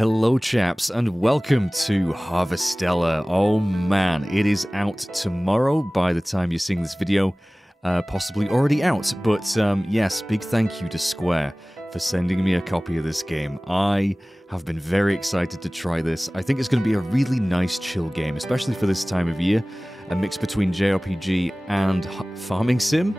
Hello, chaps, and welcome to Harvestella. Oh man, it is out tomorrow by the time you're seeing this video. Uh, possibly already out, but um, yes, big thank you to Square for sending me a copy of this game. I have been very excited to try this. I think it's going to be a really nice chill game, especially for this time of year. A mix between JRPG and farming sim.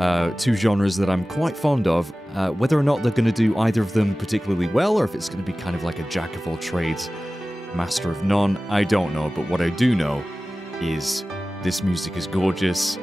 Uh, two genres that I'm quite fond of. Uh, whether or not they're going to do either of them particularly well, or if it's going to be kind of like a jack of all trades, master of none, I don't know. But what I do know is this music is gorgeous,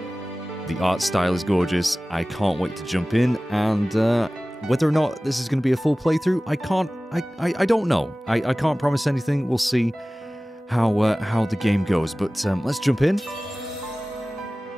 the art style is gorgeous. I can't wait to jump in, and uh, whether or not this is going to be a full playthrough, I can't. I I, I don't know. I, I can't promise anything. We'll see how uh, how the game goes. But um, let's jump in.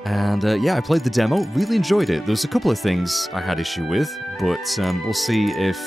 And uh, yeah, I played the demo, really enjoyed it. There's a couple of things I had issue with, but um, we'll see if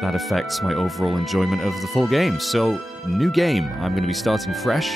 that affects my overall enjoyment of the full game. So, new game. I'm going to be starting fresh.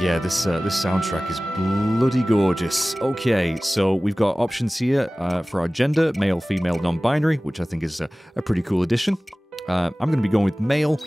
Yeah, this uh, this soundtrack is bloody gorgeous. Okay, so we've got options here uh, for our gender, male, female, non-binary, which I think is a, a pretty cool addition. Uh, I'm going to be going with male,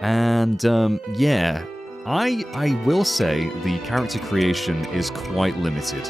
and um, yeah, I I will say the character creation is quite limited.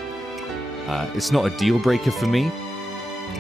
Uh, it's not a deal breaker for me.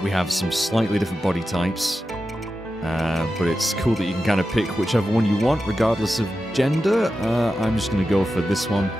We have some slightly different body types, uh, but it's cool that you can kind of pick whichever one you want, regardless of gender. Uh, I'm just going to go for this one.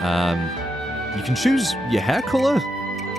Um, you can choose your hair color.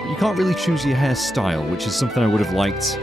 You can't really choose your hairstyle, which is something I would have liked,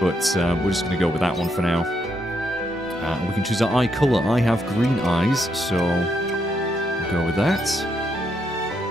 but uh, we're just going to go with that one for now. Uh, we can choose our eye colour. I have green eyes, so we'll go with that.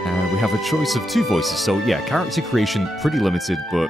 And we have a choice of two voices, so yeah, character creation pretty limited, but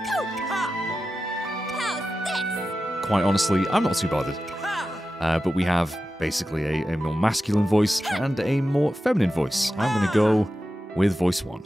quite honestly, I'm not too bothered. Uh, but we have basically a, a more masculine voice and a more feminine voice. I'm going to go with voice one.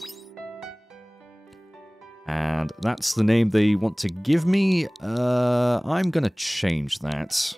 And that's the name they want to give me. Uh, I'm going to change that.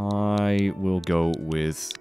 I will go with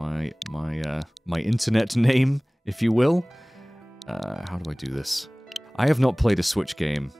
my my uh, my internet name, if you will. Uh, how do I do this? I have not played a Switch game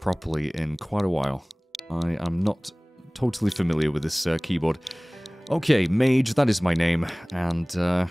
properly in quite a while. I am not totally familiar with this uh, keyboard. Okay, Mage, that is my name, and uh,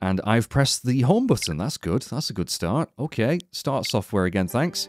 and I've pressed the home button. That's good. That's a good start. Okay, start software again. Thanks.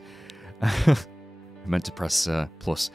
I meant to press uh, plus.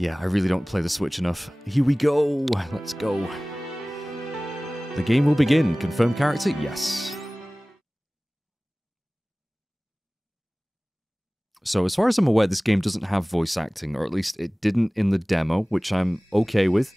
Yeah, I really don't play the Switch enough. Here we go. Let's go. The game will begin. Confirm character? Yes. So as far as I'm aware, this game doesn't have voice acting, or at least it didn't in the demo, which I'm okay with.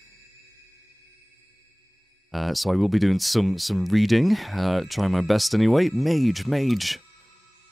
Uh, so I will be doing some some reading, uh, trying my best anyway. Mage, mage.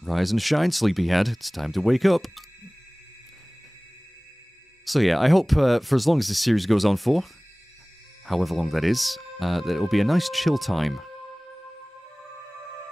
Rise and shine, sleepyhead. It's time to wake up. So yeah, I hope uh, for as long as this series goes on for, however long that is, uh, that it will be a nice chill time.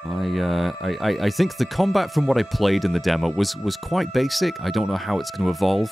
I, uh, I, I think the combat from what I played in the demo was, was quite basic. I don't know how it's going to evolve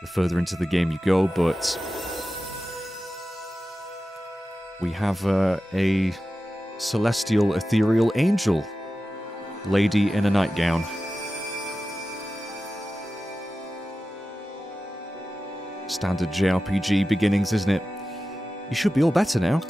the further into the game you go, but we have uh, a celestial ethereal angel lady in a nightgown. Standard JRPG beginnings, isn't it? You should be all better now.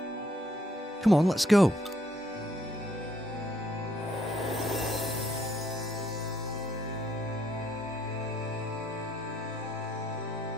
Come on, let's go.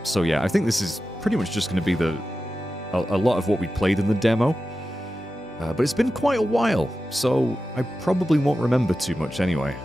So yeah, I think this is pretty much just going to be the a, a, lot of what we played in the demo. Uh, but it's been quite a while, so I probably won't remember too much anyway.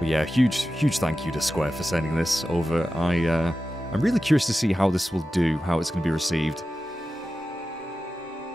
But yeah, huge, huge thank you to Square for sending this over. I, uh, I'm really curious to see how this will do, how it's going to be received.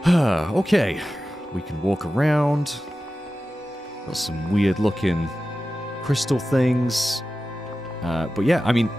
okay, we can walk around. Got some weird looking crystal things. Uh, but yeah, I mean,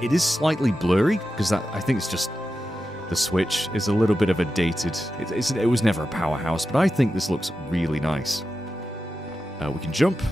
it is slightly blurry because I think it's just the Switch is a little bit of a dated. It, it was never a powerhouse, but I think this looks really nice. Uh, we can jump.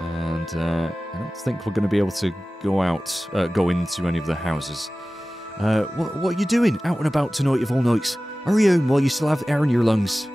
And uh, I don't think we're going to be able to go out, uh, go into any of the houses. Uh, what, what, are you doing? Out and about tonight of all nights. Hurry home while you still have air in your lungs.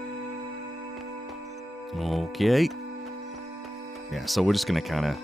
Okay. Yeah, so we're just going to kind of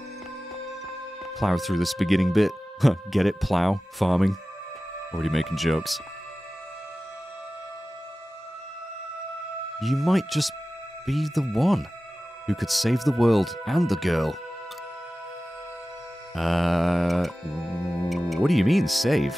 plow through this beginning bit. Get it? Plow? Farming? Already making jokes. You might just be the one who could save the world and the girl. Uh, what do you mean, save?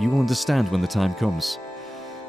You will understand when the time comes.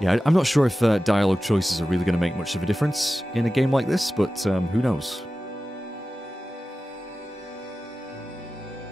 Yeah, I'm not sure if uh, dialogue choices are really going to make much of a difference in a game like this, but um, who knows.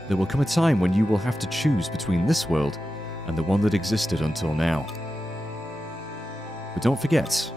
There will come a time when you will have to choose between this world and the one that existed until now. But don't forget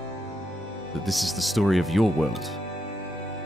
that this is the story of your world,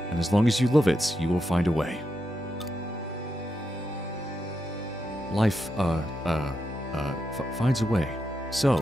and as long as you love it, you will find a way. Life, uh, uh, uh, finds a way. So,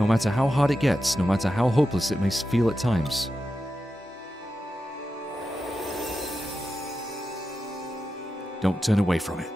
no matter how hard it gets, no matter how hopeless it may feel at times, don't turn away from it.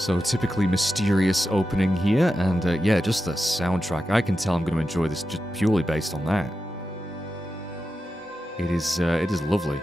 So typically mysterious opening here, and uh, yeah, just the soundtrack. I can tell I'm going to enjoy this just purely based on that. It is, uh, it is lovely.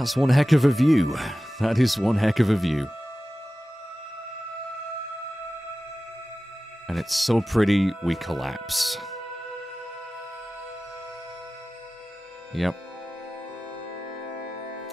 That's one heck of a view. That is one heck of a view. And it's so pretty, we collapse. Yep.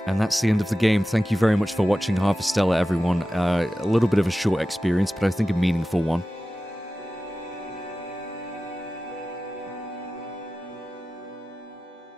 And that's the end of the game. Thank you very much for watching Harvestella, everyone. Uh, a little bit of a short experience, but I think a meaningful one.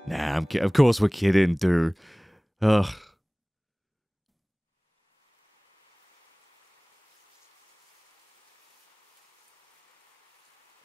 Nah, I'm of course we're kidding, dude. Ugh.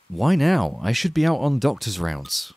Why now? I should be out on doctor's rounds.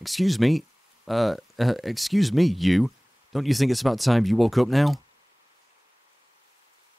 Excuse me. Uh, uh, excuse me, you. Don't you think it's about time you woke up now?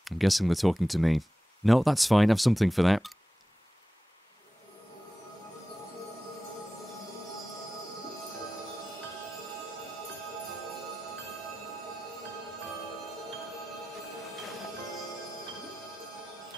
I'm guessing they're talking to me. No, that's fine. I've something for that.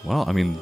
Well, I mean,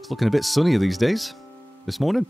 it's looking a bit sunnier these days. This morning.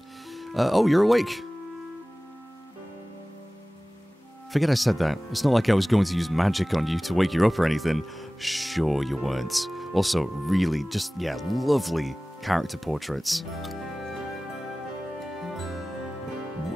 Uh, oh, you're awake. Forget I said that. It's not like I was going to use magic on you to wake you up or anything. Sure you weren't. Also, really, just, yeah, lovely character portraits.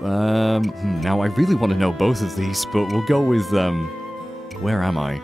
Um, hmm, now I really want to know both of these, but we'll go with, um, where am I?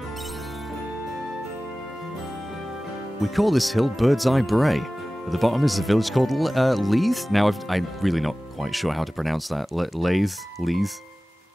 We call this hill Bird's Eye Brae. At the bottom is a village called uh, Leith. Now, i am really not quite sure how to pronounce that. Le Leith? Leith?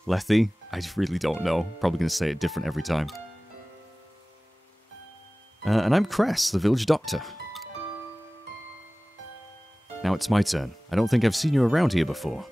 Lethe? I really don't know. Probably going to say it different every time. Uh, and I'm Cress, the village doctor. Now it's my turn. I don't think I've seen you around here before.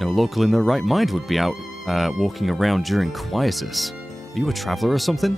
No local in their right mind would be out uh, walking around during quietus. Are you a traveller or something?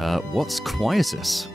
Uh, what's quietus?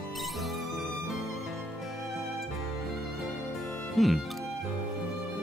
Hmm.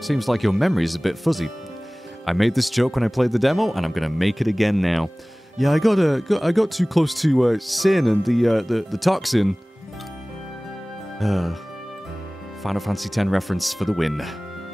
Seems like your memory is a bit fuzzy. I made this joke when I played the demo, and I'm gonna make it again now. Yeah, I got, uh, got I got too close to uh, sin and the, uh, the the toxin. Uh, Final Fantasy X reference for the win.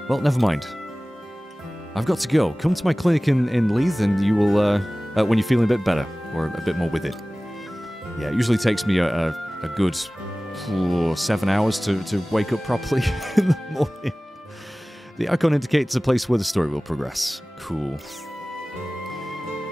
Well, never mind. I've got to go. Come to my clinic in in Leith, and you will uh, uh, when you're feeling a bit better or a bit more with it. Yeah, it usually takes me a, a, a good oh, seven hours to, to wake up properly in the morning. The icon indicates a place where the story will progress. Cool.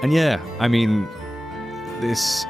And yeah, I mean, this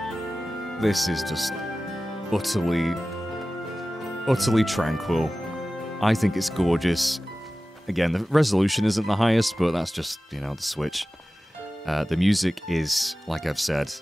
this is just utterly utterly tranquil. I think it's gorgeous. Again, the resolution isn't the highest, but that's just, you know, the Switch. Uh, the music is, like I've said,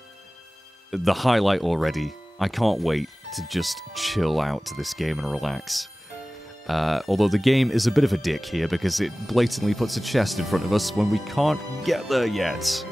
the highlight already. I can't wait to just chill out to this game and relax. Uh, although the game is a bit of a dick here because it blatantly puts a chest in front of us when we can't get there yet.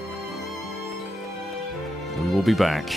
We will be back.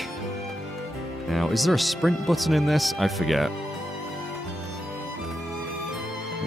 Now, is there a sprint button in this? I forget.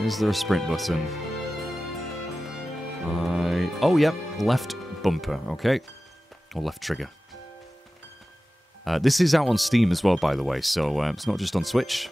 Is there a sprint button? I... Oh, yep. Left bumper. Okay. Or left trigger. Uh, this is out on Steam as well, by the way, so uh, it's not just on Switch.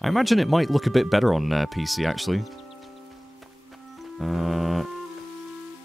I imagine it might look a bit better on uh, PC, actually. Uh,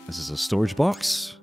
this is a storage box.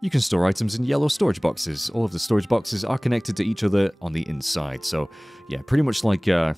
You can store items in yellow storage boxes. All of the storage boxes are connected to each other on the inside. So, yeah, pretty much like uh,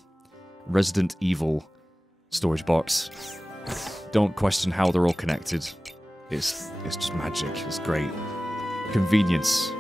Resident Evil storage box. Don't question how they're all connected. It's, it's just magic. It's great. Convenience.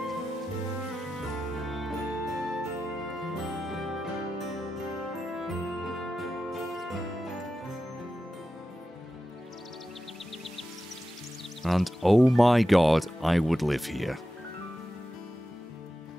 And oh my god, I would live here.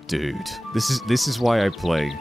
Dude, this is this is why I play.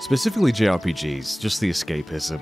Specifically JRPGs, just the escapism.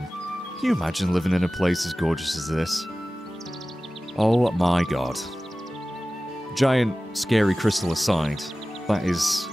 Can you imagine living in a place as gorgeous as this? Oh my god. Giant, scary crystal aside, that is...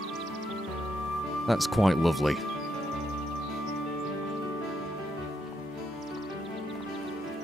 That's quite lovely.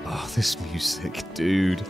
Oh, this music, dude.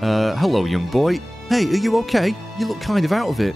Uh, hello, young boy. Hey, are you okay? You look kind of out of it.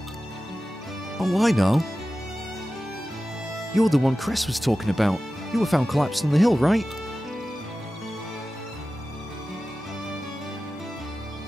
Oh, I know. You're the one Cress was talking about. You were found collapsed on the hill, right?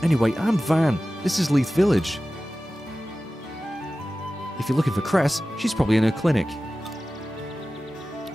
Anyway, I'm Van. This is Leith Village. If you're looking for Cress, she's probably in her clinic.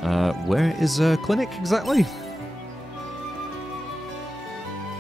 Uh, where is her clinic exactly?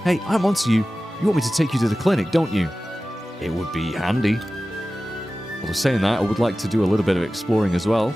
Hey, I'm onto you. You want me to take you to the clinic, don't you? It would be handy. Although saying that, I would like to do a little bit of exploring as well.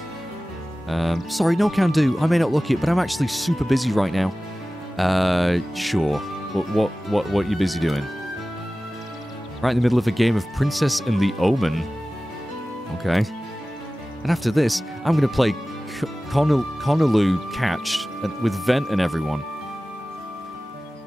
Um, sorry, no can do. I may not look it, but I'm actually super busy right now. Uh, sure. What, what, what, what are you busy doing? Right in the middle of a game of Princess and the Omen. Okay. And after this, I'm going to play Conaloo Catch with Vent and everyone.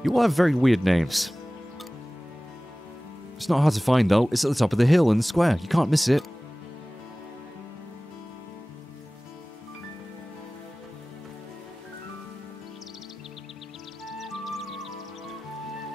You all have very weird names. It's not hard to find, though. It's at the top of the hill in the square. You can't miss it.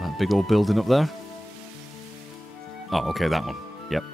That big old building up there. Oh, okay, that one. Yep.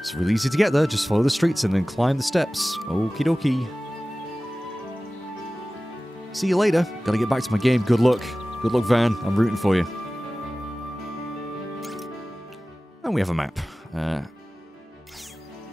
It's really easy to get there. Just follow the streets and then climb the steps. Okie dokie. See you later. Gotta get back to my game. Good luck. Good luck, Van. I'm rooting for you. We have a map. Uh,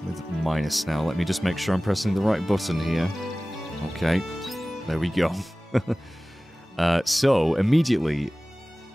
with minus now. Let me just make sure I'm pressing the right button here. Okay. There we go. uh, so, immediately,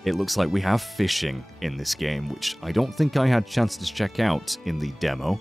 it looks like we have fishing in this game, which I don't think I had chance to check out in the demo.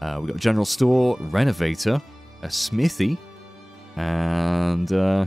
Uh, we got a general store, renovator, a smithy, and uh,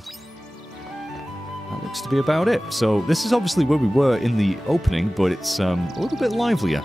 that looks to be about it. So this is obviously where we were in the opening, but it's um, a little bit livelier.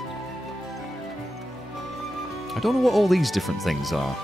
I don't know what all these different things are.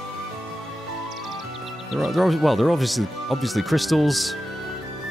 They're, they're well, they're obviously obviously crystals.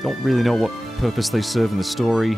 Don't really know what purpose they serve in the story.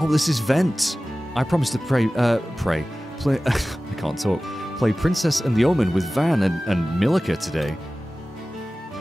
Oh, this is Vent. I promised to pray, uh, pray, play. I can't talk. Play Princess and the Omen with Van and, and Milika today.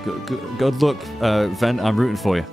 Good, good, luck, uh, Ven. I'm rooting for you.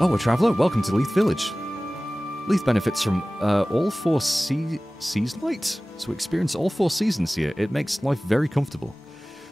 Oh, a traveller. Welcome to Leith Village. Leith benefits from uh, all four sea season light, so experience all four seasons here. It makes life very comfortable.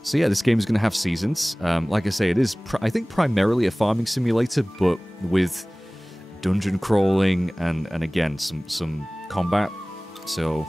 So yeah, this game is going to have seasons. Um, like I say, it is, I think, primarily a farming simulator, but with dungeon crawling and, and again, some, some combat. So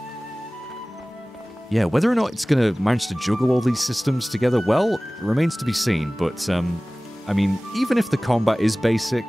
yeah, whether or not it's going to manage to juggle all these systems together, well, remains to be seen. But, um, I mean, even if the combat is basic,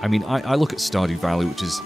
I mean, I, I look at Stardew Valley, which is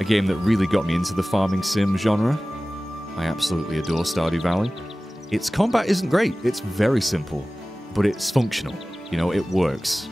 a game that really got me into the farming sim genre. I absolutely adore Stardew Valley. Its combat isn't great. It's very simple, but it's functional. You know, it works.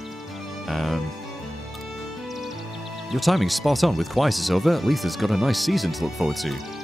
Um, your timing's spot on with Quietus over. Leith has got a nice season to look forward to.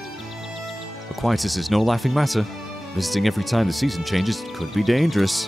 But Quietus is no laughing matter. Visiting every time the season changes could be dangerous.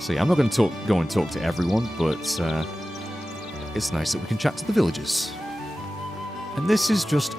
See, I'm not going to talk, go and talk to everyone, but uh, it's nice that we can chat to the villagers. And this is just...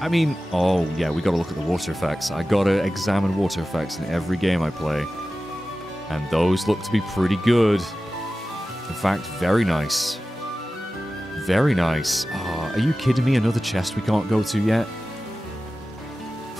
I mean, oh yeah, we got to look at the water effects. I got to examine water effects in every game I play. And those look to be pretty good. In fact, very nice. Very nice. Oh, are you kidding me? Another chest we can't go to yet?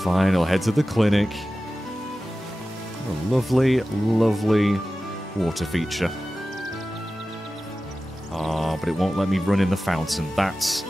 Fine, I'll head to the clinic. A lovely, lovely water feature. Ah, oh, but it won't let me run in the fountain. That's...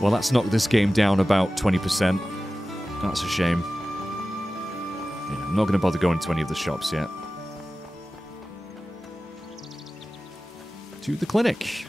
Well, that's knocked this game down about 20%. That's a shame. Yeah, I'm not going to bother going to any of the shops yet. To the clinic.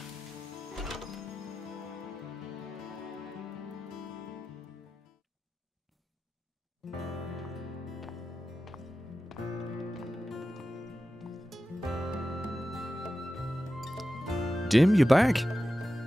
Dim, you're back.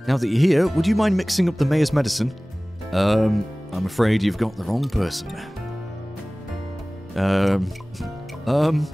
Now that you're here, would you mind mixing up the mayor's medicine? Um, I'm afraid you've got the wrong person. Um, um...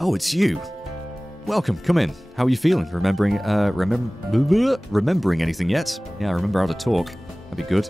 Oh, it's you. Welcome, come in. How are you feeling? Remembering, uh, remember, remembering anything yet? Yeah, I remember how to talk. That'd be good.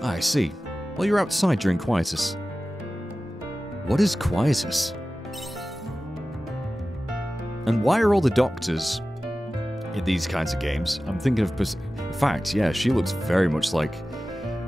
I see. Well, you're outside during quietus. What is quietus? And why are all the doctors in these kinds of games? I'm thinking of... In fact, yeah, she looks very much like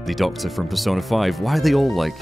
the doctor from Persona 5. Why are they all, like,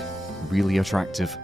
really attractive?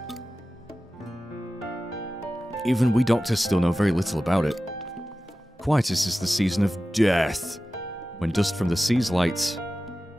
Even we doctors still know very little about it. Quietus is the season of death, when dust from the sea's light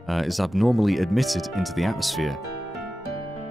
uh, is abnormally admitted into the atmosphere.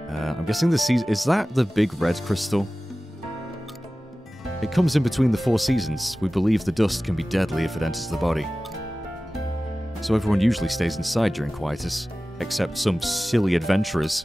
Uh, I'm guessing the sea... Is that the big red crystal? It comes in between the four seasons. We believe the dust can be deadly if it enters the body. So everyone usually stays inside during quietus, except some silly adventurers.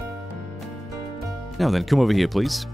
Now then, come over here, please.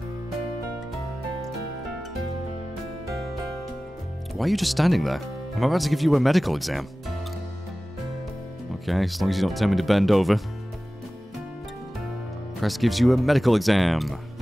Why are you just standing there? I'm about to give you a medical exam. Okay, as long as you don't tell me to bend over. Cress gives you a medical exam.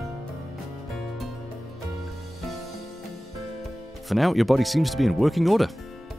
For now, your body seems to be in working order.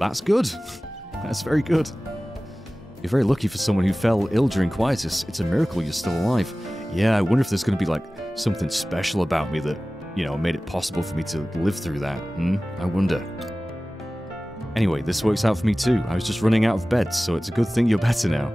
That's good. That's very good. You're very lucky for someone who fell ill during quietus. It's a miracle you're still alive. Yeah, I wonder if there's going to be, like, something special about me that, you know, made it possible for me to live through that. Hmm? I wonder. Anyway, this works out for me too. I was just running out of beds, so it's a good thing you're better now.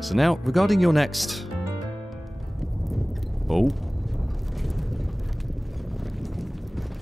So now, regarding your next... Oh.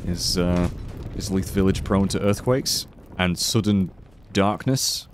Is, uh, is Leith Village prone to earthquakes? And sudden darkness?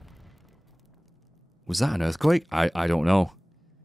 Was that an earthquake? I, I don't know.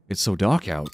It's so dark out.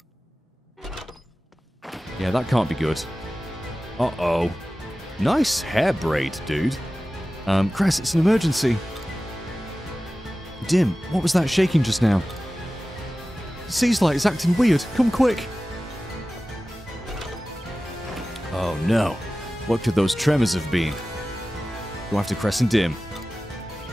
Yeah, that can't be good. Uh-oh. Nice hair braid, dude. Um, Cress, it's an emergency. Dim, what was that shaking just now? Sea's light is acting weird. Come quick. Oh no. What could those tremors have been? Go after Cress and Dim.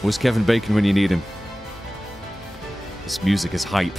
Where's Kevin Bacon when you need him? This music is hype.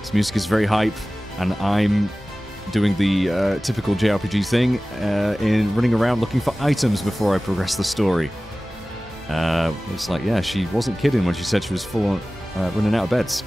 This music is very hype, and I'm doing the uh, typical JRPG thing uh, in running around looking for items before I progress the story. Uh, it's like, yeah, she wasn't kidding when she said she was full on uh, running out of beds.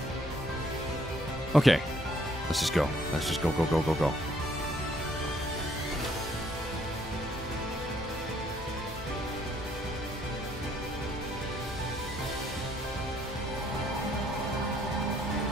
Okay, Let's just go. Let's just go, go, go, go, go.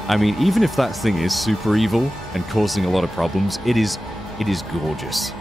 I mean, even if that thing is super evil and causing a lot of problems, it is it is gorgeous.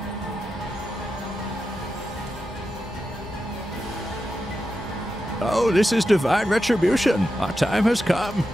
Oh, this is divine retribution. Our time has come.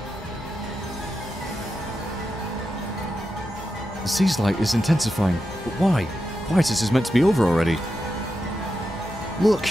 The sea's light is intensifying. But why? Quietus is meant to be over already. Look!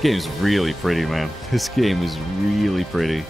Game is really pretty, man. This game is really pretty.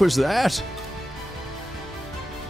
Was that?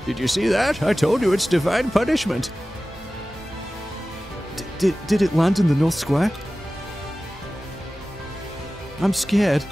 Did you see that? I told you it's divine punishment. D- did, did it land in the North Square? I'm scared.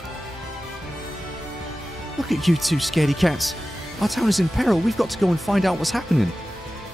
Look at you two scaredy cats. Our town is in peril. We've got to go and find out what's happening.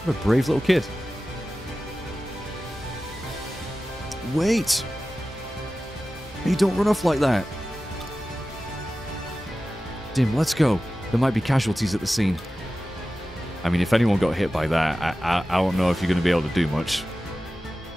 What a brave little kid. Wait. Hey, don't run off like that. Dim, let's go. There might be casualties at the scene. I mean, if anyone got hit by that, I, I, I don't know if you're going to be able to do much.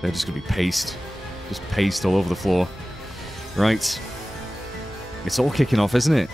They're just going to be paste. Just paste all over the floor. Right. It's all kicking off, isn't it?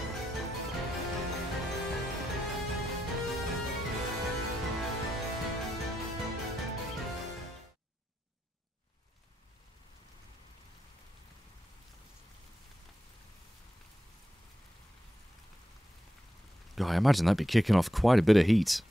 Imagine that'd be kicking off quite a bit of heat.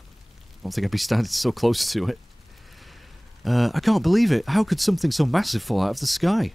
I don't think I'd be standing so close to it. Uh, I can't believe it. How could something so massive fall out of the sky?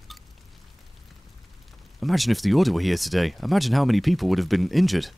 Imagine if the Order were here today. Imagine how many people would have been injured.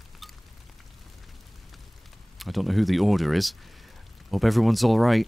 I don't know who the Order is. Hope everyone's alright.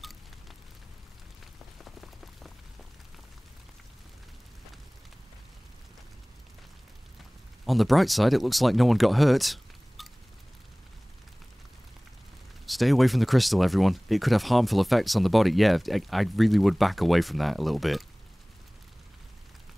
On the bright side, it looks like no one got hurt. Stay away from the crystal, everyone. It could have harmful effects on the body. Yeah, I, I really would back away from that a little bit.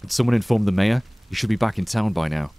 Did someone inform the mayor? He should be back in town by now.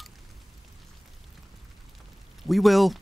We will.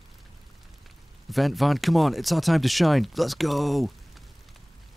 Vent Van, come on. It's our time to shine. Let's go.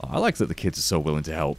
Oh, I like that the kids are so willing to help.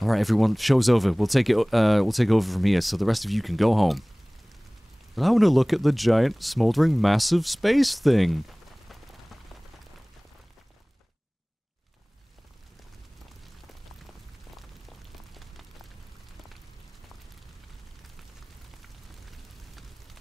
All right, everyone. Show's over. We'll take it. Uh, we'll take over from here, so the rest of you can go home. But I want to look at the giant, smoldering, massive space thing.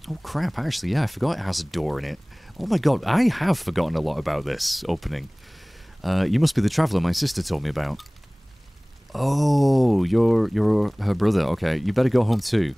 Oh crap, actually, yeah, I forgot it has a door in it. Oh my god, I have forgotten a lot about this opening. Uh, you must be the traveller my sister told me about. Oh, you're, you're her brother. Okay, you better go home too.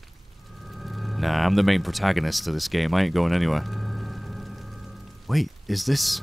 Nah, I'm the main protagonist of this game. I ain't going anywhere. Wait, is this...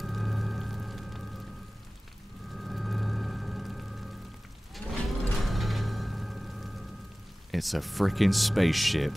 It's a freaking spaceship.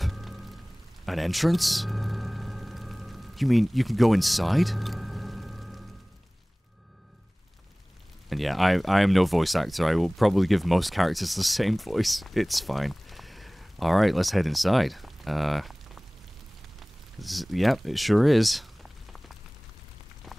An entrance? You mean you can go inside? And yeah, I, I am no voice actor. I will probably give most characters the same voice. It's fine. Alright, let's head inside. Uh, yep, it sure is.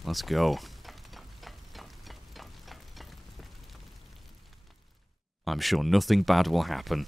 Let's go. I'm sure nothing bad will happen.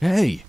Hey!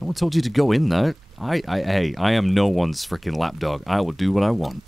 No one told you to go in there. I, I, hey, I am no one's freaking lapdog. I will do what I want.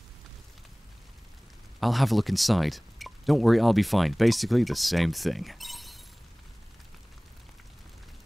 I'll have a look inside. Don't worry, I'll be fine. Basically the same thing.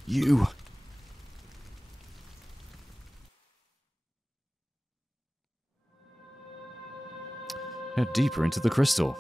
You. Head deeper into the crystal.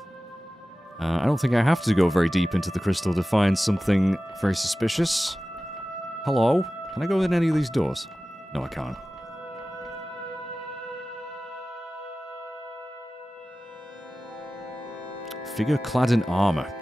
Uh, I don't think I have to go very deep into the crystal to find something very suspicious. Hello? Can I go in any of these doors? No, I can't. Figure clad in armor.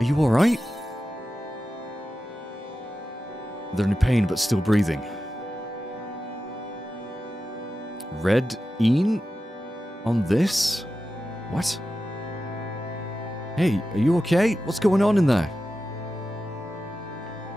Are you alright? They're in pain but still breathing. Red Een? On this? What? Hey, are you okay? What's going on in there?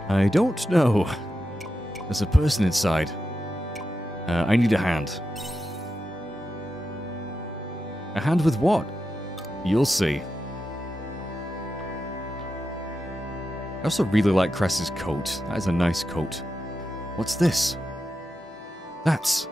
I don't know. There's a person inside. Uh, I need a hand. A hand with what? You'll see. I also really like Cress's coat. That is a nice coat. What's this? That's...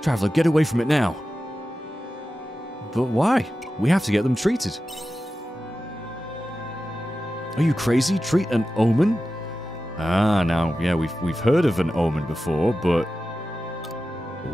Traveller, get away from it now. But why? We have to get them treated. Are you crazy? Treat an omen? Ah, now, yeah, we've, we've heard of an omen before, but...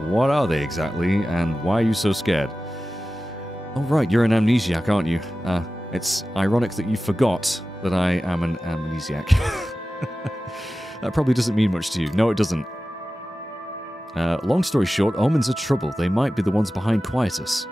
What are they exactly, and why are you so scared? Oh, right, you're an amnesiac, aren't you? Uh, it's ironic that you forgot that I am an amnesiac. that probably doesn't mean much to you. No, it doesn't. Uh, long story short, omens are trouble. They might be the ones behind Quietus.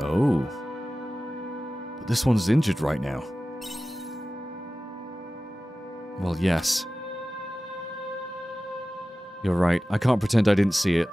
Oh. But this one's injured right now. Well, yes. You're right. I can't pretend I didn't see it.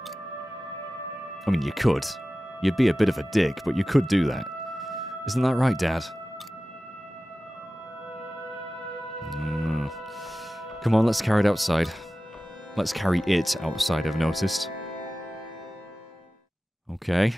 I mean, you could. You'd be a bit of a dick, but you could do that. Isn't that right, Dad? Come on, let's carry it outside. Let's carry it outside, I've noticed. Okay.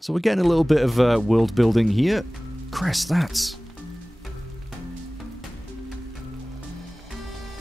So we're getting a little bit of uh, world building here. Cress, that's...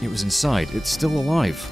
It was inside. It's still alive.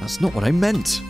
That's not what I meant.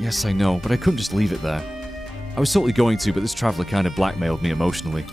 Yes, I know, but I couldn't just leave it there. I was totally going to, but this traveller kind of blackmailed me emotionally.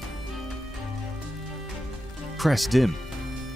Cress dim.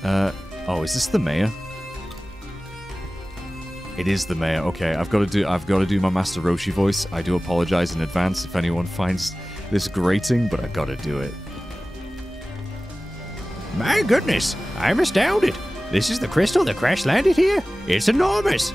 Uh, oh, is this the mayor? It is the mayor. Okay, I've got to do. I've got to do my Master Roshi voice. I do apologize in advance if anyone finds this grating, but I've got to do it. My goodness, I'm astounded. This is the crystal that crash landed here? It's enormous.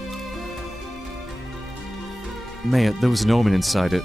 Mayor, there was an omen inside it.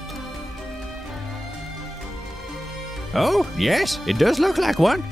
Oh, yes, it does look like one.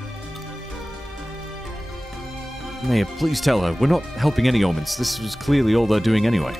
Mayor, please tell her. We're not helping any omens. This was clearly all they're doing anyway.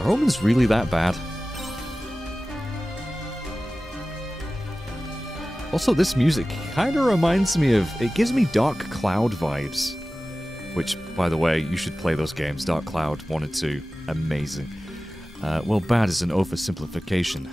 Are omens really that bad? Also, this music kind of reminds me of... It gives me Dark Cloud vibes. Which, by the way, you should play those games. Dark Cloud 1 and 2. Amazing. Uh, well, bad is an oversimplification.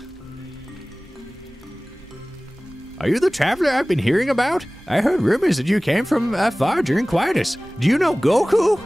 Are you the traveler I've been hearing about? I heard rumors that you came from uh, far during Quietus. Do you know Goku?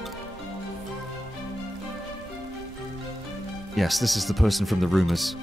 Yes, this is the person from the rumors.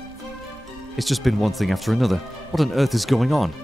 It's just been one thing after another. What on earth is going on?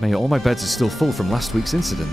Mayor, all my beds are still full from last week's incident.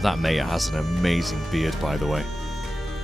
That mayor has an amazing beard, by the way.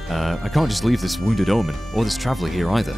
Uh, I can't just leave this wounded omen, or this traveller here either.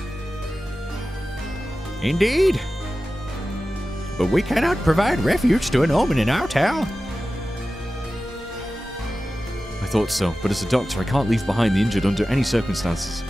Indeed. But we cannot provide refuge to an omen in our town. I thought so, but as a doctor, I can't leave behind the injured under any circumstances.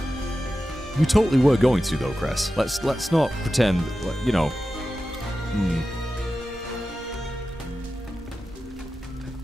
You totally were going to, though, Cress. Let's let's not pretend, you know. Hmm.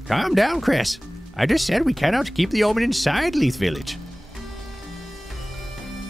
Calm down, Cress. I just said we cannot keep the omen inside Leith Village.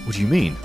What do you mean?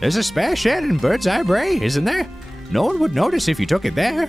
There's a spare shed in Bird's Eye Brae, isn't there? No one would notice if you took it there.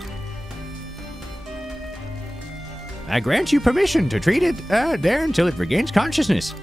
I grant you permission to treat it uh, there until it regains consciousness.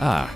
Ah.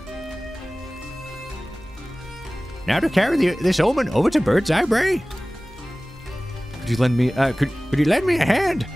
Now to carry the, this omen over to Bird's Eye Brae. Could you lend me? Uh, could could you lend me a hand?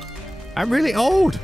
I'm really old.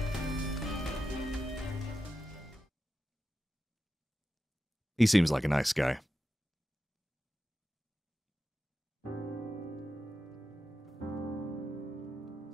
He seems like a nice guy.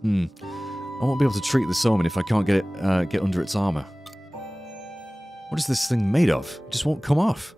Hmm. I won't be able to treat the omen if I can't get it uh, get under its armor. What is this thing made of? It just won't come off.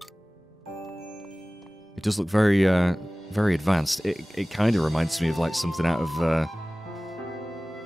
It does look very, uh, very advanced. It, it kind of reminds me of like something out of, uh,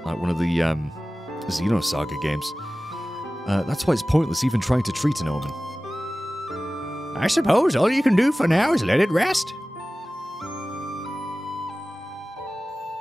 like one of the um, Xenosaga games. Uh, that's why it's pointless even trying to treat an omen. I suppose all you can do for now is let it rest.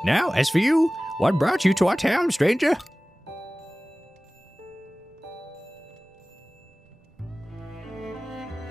Now, as for you, what brought you to our town, stranger?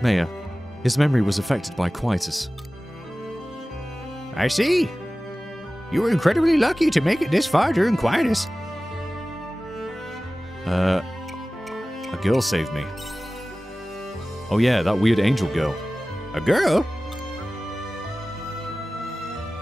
Mayor, his memory was affected by Quietus. I see. You were incredibly lucky to make it this far during quietus. Uh, a girl saved me. Oh yeah, that weird angel girl. A girl?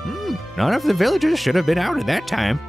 Hmm, none of the villagers should have been out at that time.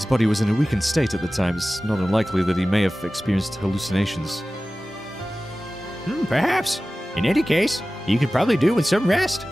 His body was in a weakened state at the time. It's not unlikely that he may have experienced hallucinations. Hmm, perhaps. In any case, you could probably do with some rest.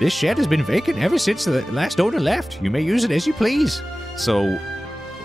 This shed has been vacant ever since the last owner left. You may use it as you please. So,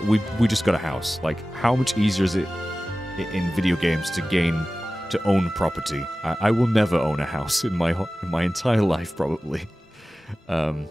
we we just got a house. Like, how much easier is it in video games to gain to own property? I, I will never own a house in my in my entire life, probably. Um,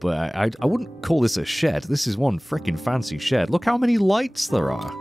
but I, I wouldn't call this a shed. This is one freaking fancy shed. Look how many lights there are.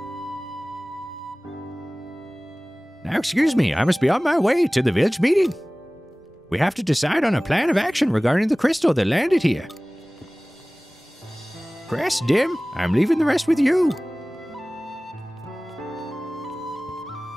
Now, excuse me, I must be on my way to the village meeting. We have to decide on a plan of action regarding the crystal that landed here. Cress, Dim, I'm leaving the rest with you.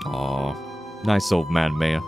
Aw, nice old man, Mayor.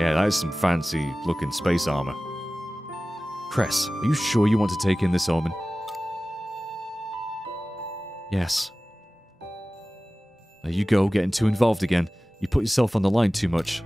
Yeah, that is some fancy looking space armor. Cress, are you sure you want to take in this omen? Yes. There you go, getting too involved again. You put yourself on the line too much.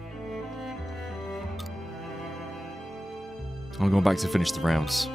I'm going back to finish the rounds.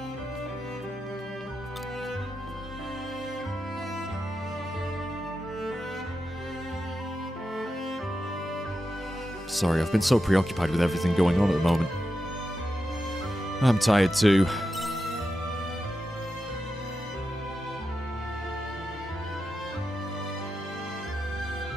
Sorry, I've been so preoccupied with everything going on at the moment. I'm tired too.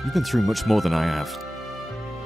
You've been through much more than I have.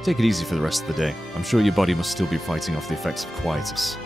Take it easy for the rest of the day. I'm sure your body must still be fighting off the effects of quietus.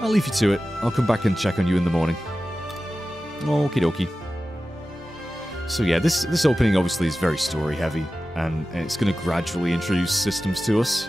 I'll leave you to it. I'll come back and check on you in the morning. Okie dokie. So yeah, this this opening obviously is very story heavy, and, it's going to gradually introduce systems to us.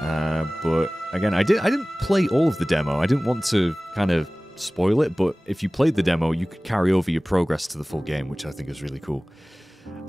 Uh, but again, I did I didn't play all of the demo. I didn't want to kind of spoil it, but if you played the demo, you could carry over your progress to the full game, which I think is really cool.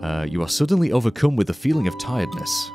Uh, you are suddenly overcome with a feeling of tiredness.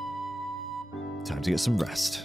Time to get some rest.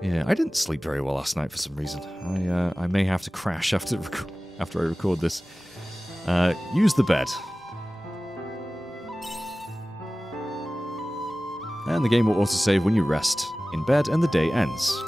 Yeah, I didn't sleep very well last night for some reason. I uh, I may have to crash after after I record this. Uh, use the bed. And the game will autosave when you rest in bed and the day ends.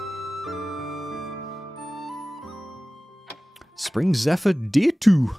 Spring Zephyr Day 2.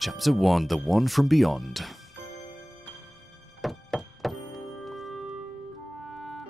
Chapter 1 The One from Beyond.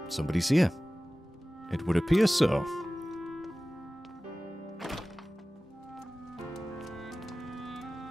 Somebody's here. It would appear so.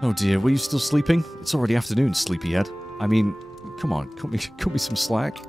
Oh dear, were you still sleeping? It's already afternoon, sleepyhead. I mean, come on, cut me, cut me some slack.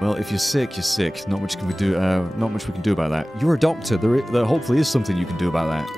Well, if you're sick, you're sick. Not much can we do. Uh, not much we can do about that. You're a doctor. There, there hopefully is something you can do about that.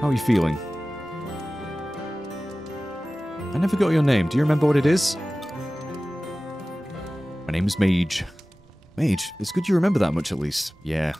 How are you feeling? I never got your name. Do you remember what it is? My name is Mage. Mage, it's good you remember that much at least. Yeah.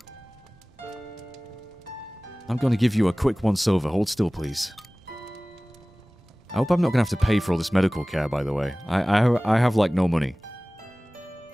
I'm going to give you a quick once-over. Hold still, please. I hope I'm not going to have to pay for all this medical care, by the way. I, I, I have, like, no money.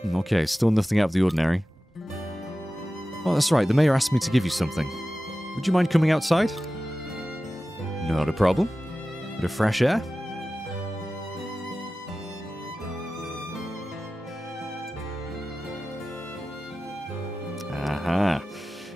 Hmm, Okay, still nothing out of the ordinary. Oh, that's right. The mayor asked me to give you something. Would you mind coming outside? Not a problem. Bit of fresh air?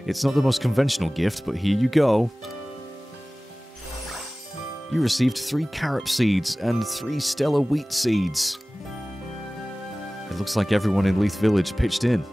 It's not the most conventional gift, but here you go. You received three carob seeds and three stellar wheat seeds. It looks like everyone in Lethe Village pitched in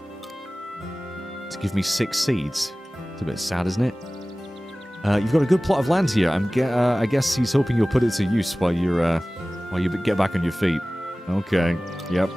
to give me six seeds. It's a bit sad, isn't it? Uh, you've got a good plot of land here. I'm uh, I guess he's hoping you'll put it to use while you're uh, while you get back on your feet. Okay. Yep.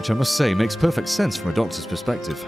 Which I must say makes perfect sense from a doctor's perspective.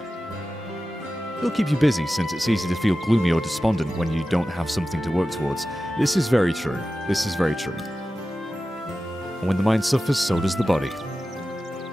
It'll keep you busy since it's easy to feel gloomy or despondent when you don't have something to work towards. This is very true. This is very true. And when the mind suffers, so does the body.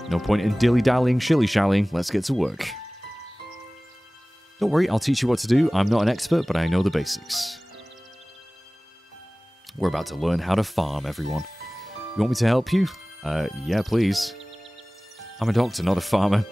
No point in dilly-dallying, shilly-shallying. Let's get to work. Don't worry, I'll teach you what to do. I'm not an expert, but I know the basics. We're about to learn how to farm, everyone. You want me to help you? Uh, yeah, please. I'm a doctor, not a farmer.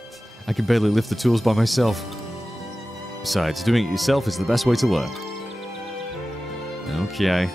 I can barely lift the tools by myself. Besides, doing it yourself is the best way to learn. Okay.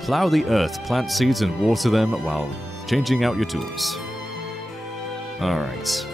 Plow the earth, plant seeds, and water them while changing out your tools. Alright.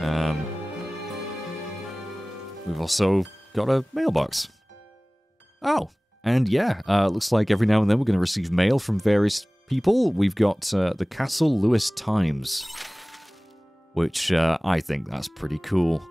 Um, we've also got a mailbox. Oh, and yeah, uh, looks like every now and then we're going to receive mail from various people. We've got uh, the Castle Lewis Times, which uh, I think that's pretty cool.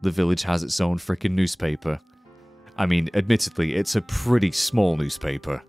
The village has its own freaking newspaper. I mean, admittedly, it's a pretty small newspaper.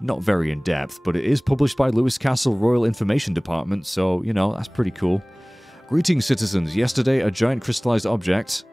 Not very in depth, but it is published by Lewis Castle Royal Information Department, so, you know, that's pretty cool. Greetings, citizens. Yesterday, a giant crystallized object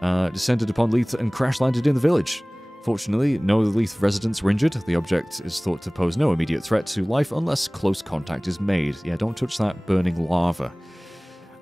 uh, descended upon Lethe and crash landed in the village. Fortunately, no Lethe residents were injured. The object is thought to pose no immediate threat to life unless close contact is made. Yeah, don't touch that burning lava.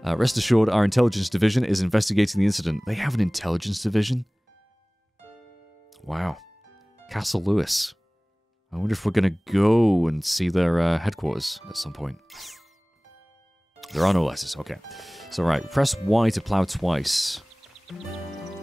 Uh, rest assured, our intelligence division is investigating the incident. They have an intelligence division? Wow. Castle Lewis. I wonder if we're going to go and see their uh, headquarters at some point. There are no letters. Okay. So, right. Press Y to plow twice.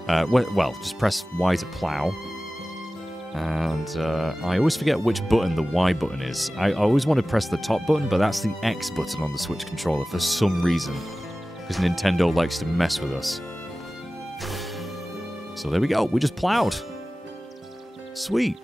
Uh, well, just press Y to plow. And uh, I always forget which button the Y button is. I always want to press the top button, but that's the X button on the Switch controller for some reason. Because Nintendo likes to mess with us. So there we go. We just plowed. Sweet.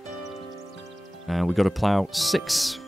And we got to plow six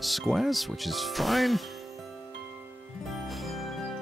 squares, which is fine.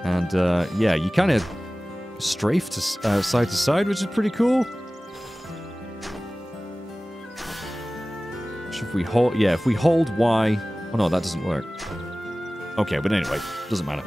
And uh, yeah, you kind of strafe to uh, side to side, which is pretty cool. If we hold, yeah, if we hold Y, oh no, that doesn't work. Okay, but anyway, doesn't matter.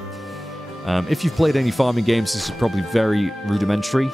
Um, if you've played any farming games, this is probably very rudimentary.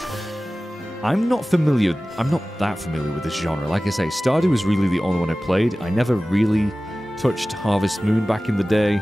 I'm not familiar, I'm not that familiar with this genre. Like I say, Stardew was really the only one I played. I never really touched Harvest Moon back in the day.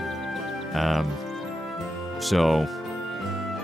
Um, so,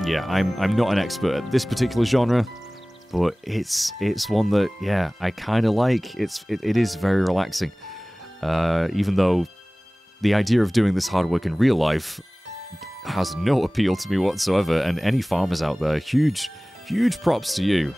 yeah, I'm, I'm not an expert at this particular genre, but it's it's one that, yeah, I kind of like. It's it, it is very relaxing. Uh, even though the idea of doing this hard work in real life has no appeal to me whatsoever, and any farmers out there, huge, huge props to you.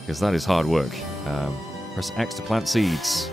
Because that is hard work. Um, press X to plant seeds.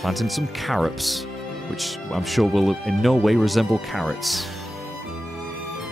Planting some carrots, which I'm sure will in no way resemble carrots.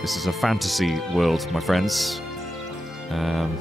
This is a fantasy world, my friends. Um,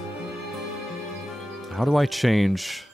how do I change...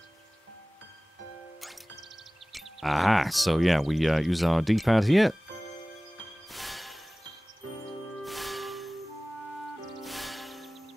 Aha, so yeah, we uh, use our D-pad here.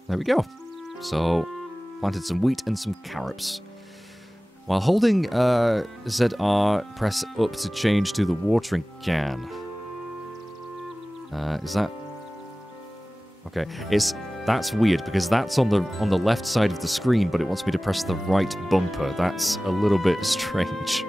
There we go. So, planted some wheat and some carrots. While holding uh, ZR, press up to change to the watering can. Uh, is that... Okay, it's... That's weird, because that's on the on the left side of the screen, but it wants me to press the right bumper. That's a little bit strange.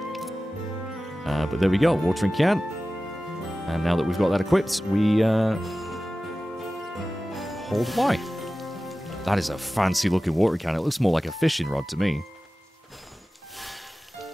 Uh, but there we go, watering can. And now that we've got that equipped, we uh, hold Y. That is a fancy looking watering can. It looks more like a fishing rod to me.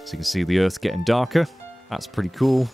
So you can see the earth getting darker. That's pretty cool.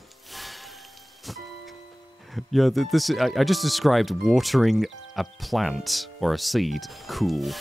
yeah, this I, I just described watering a plant or a seed. Cool.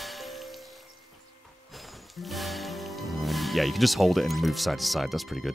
Um, yeah, you can just hold it and move side to side. That's pretty good.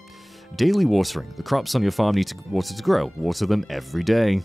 Daily watering. The crops on your farm need to water to grow. Water them every day.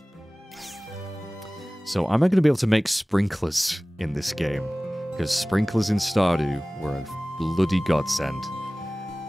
So am I going to be able to make sprinklers in this game? Because sprinklers in Stardew were a bloody godsend.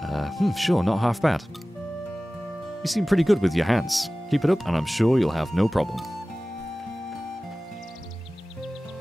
Uh, hmm, sure, not half bad. You seem pretty good with your hands. Keep it up, and I'm sure you'll have no problem.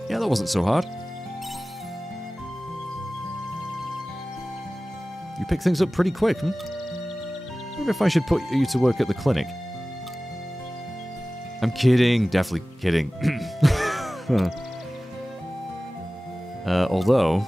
Yeah, that wasn't so hard. You pick things up pretty quick, hmm? wonder if I should put you to work at the clinic. I'm kidding, definitely kidding. uh, although,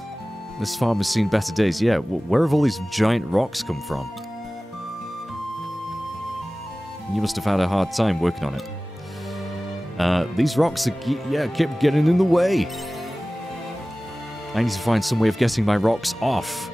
this farm has seen better days. Yeah, where have all these giant rocks come from? You must have had a hard time working on it. Uh, these rocks are, yeah, kept getting in the way. I need to find some way of getting my rocks off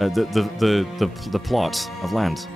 uh, the, the, the, the, the plot of land.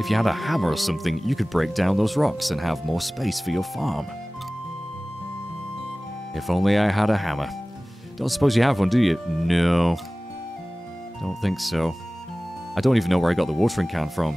If you had a hammer or something, you could break down those rocks and have more space for your farm. If only I had a hammer. Don't suppose you have one, do you? No. Don't think so. I don't even know where I got the watering can from.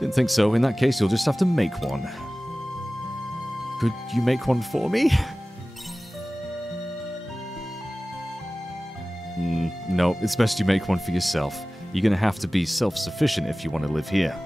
Didn't think so. In that case, you'll just have to make one. Could you make one for me? Mm, no, it's best you make one for yourself. You're going to have to be self-sufficient if you want to live here.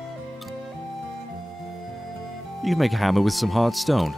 You can make a hammer with some hard stone.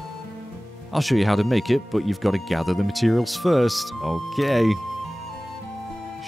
I'll show you how to make it, but you've got to gather the materials first. Okay.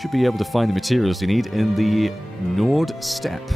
Should be able to find the materials you need in the Nord Steppe.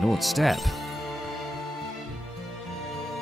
Nord Steppe?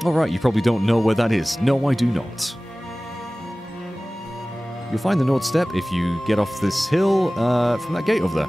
Alright, you probably don't know where that is. No, I do not. You'll find the Nord Steppe if you get off this hill uh, from that gate over there.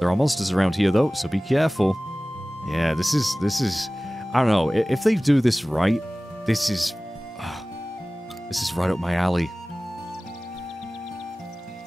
There are monsters around here, though, so be careful. Yeah, this is... this is... I don't know. If they do this right, this is... Uh, this is right up my alley.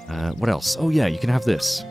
Uh, what else? Oh, yeah, you can have this.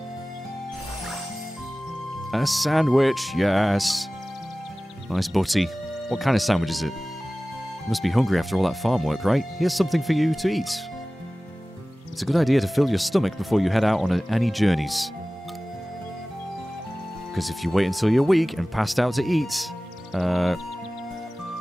A sandwich, yes. Nice butty. What kind of sandwich is it? must be hungry after all that farm work, right? Here's something for you to eat. It's a good idea to fill your stomach before you head out on any journeys. Because if you wait until you're weak and passed out to eat, uh,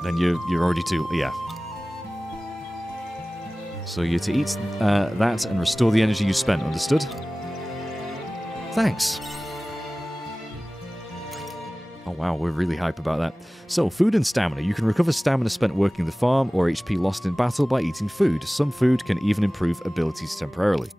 then you're, you're already too... yeah. So you're to eat uh, that and restore the energy you spent, understood? Thanks. Oh wow, we're really hype about that. So, food and stamina. You can recover stamina spent working the farm or HP lost in battle by eating food. Some food can even improve abilities temporarily.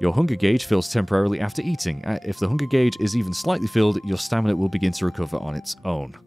Your hunger gauge fills temporarily after eating. Uh, if the hunger gauge is even slightly filled, your stamina will begin to recover on its own.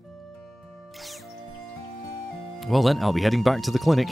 Well then, I'll be heading back to the clinic.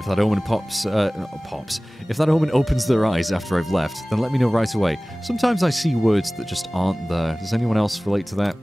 If that omen pops, uh, pops. If that omen opens their eyes after I've left, then let me know right away. Sometimes I see words that just aren't there. Does anyone else relate to that?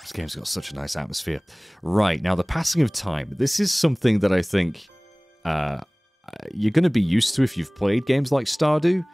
This game's got such a nice atmosphere. Right, now the passing of time. This is something that I think uh, you're going to be used to if you've played games like Stardew.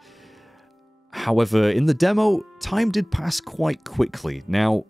However, in the demo, time did pass quite quickly. Now,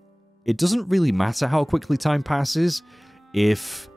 it doesn't really matter how quickly time passes if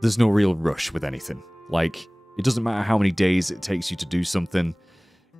there's no real rush with anything. Like, it doesn't matter how many days it takes you to do something.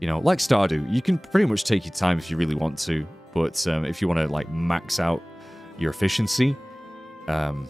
You know, like Stardew, you can pretty much take your time if you really want to, but um, if you want to, like, max out your efficiency, um,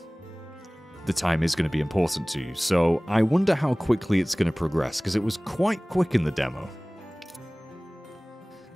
the time is going to be important to you. So I wonder how quickly it's going to progress, because it was quite quick in the demo.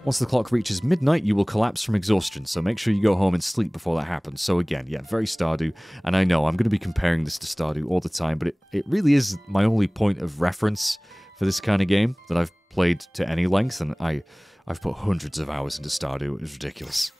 Once the clock reaches midnight, you will collapse from exhaustion, so make sure you go home and sleep before that happens. So again, yeah, very Stardew, and I know I'm going to be comparing this to Stardew all the time, but it, it really is my only point of reference for this kind of game that I've played to any length, and I, I've put hundreds of hours into Stardew. It's ridiculous.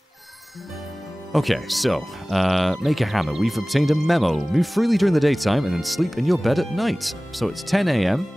Okay, so, uh, make a hammer. We've obtained a memo. Move freely during the daytime and then sleep in your bed at night. So it's 10 a.m.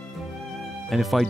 And if I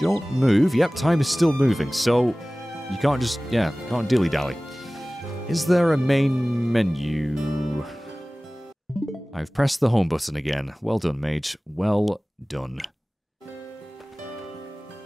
don't move. Yep, time is still moving, so you can't just, yeah, can't dilly-dally. Is there a main menu? I've pressed the home button again. Well done, mage. Well done.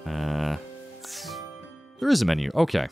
Uh, there is a menu. Okay.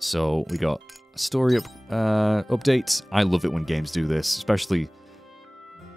So we got a story up, uh, update. I love it when games do this, especially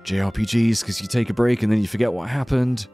JRPGs, because you take a break and then you forget what happened.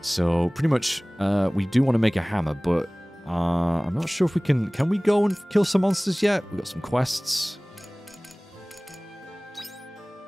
So pretty much, uh, we do want to make a hammer, but uh, I'm not sure if we can... Can we go and kill some monsters yet? We've got some quests.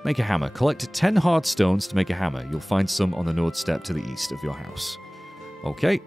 Make a hammer. Collect 10 hard stones to make a hammer. You'll find some on the Nord Steppe to the east of your house. Okay.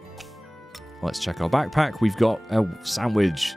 Let's check our backpack. We've got a sandwich.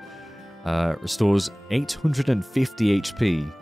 Uh, restores 850 HP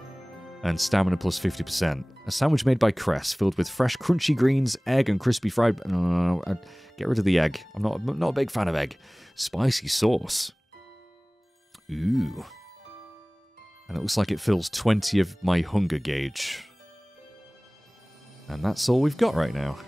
and stamina plus 50%. A sandwich made by Cress, filled with fresh crunchy greens, egg, and crispy fried... Uh, Get rid of the egg. I'm not, I'm not a big fan of egg. Spicy sauce. Ooh. And it looks like it fills 20 of my hunger gauge. And that's all we've got right now.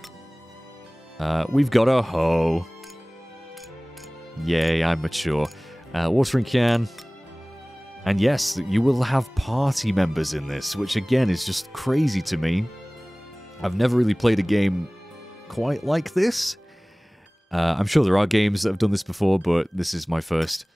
Uh, we've got a hoe. Yay, I'm mature. Uh, watering can. And yes, you will have party members in this, which again is just crazy to me. I've never really played a game quite like this. Uh, I'm sure there are games that have done this before, but this is my first.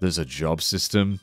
There's a job system,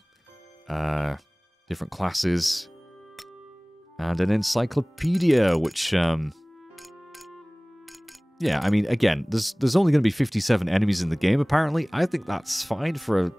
uh, different classes, and an encyclopedia, which, um, yeah, I mean, again, there's there's only going to be 57 enemies in the game. Apparently, I think that's fine for a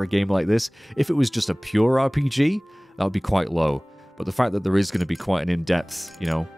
for a game like this. If it was just a pure RPG, that would be quite low. But the fact that there is going to be quite an in-depth, you know,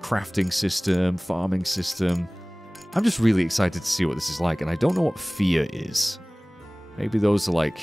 crafting system, farming system, I'm just really excited to see what this is like. And I don't know what fear is. Maybe those are like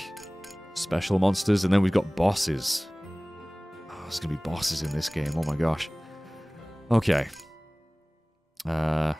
special monsters, and then we've got bosses. Oh, there's going to be bosses in this game. Oh my gosh. Okay. Uh,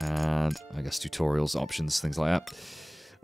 and I guess tutorials, options, things like that.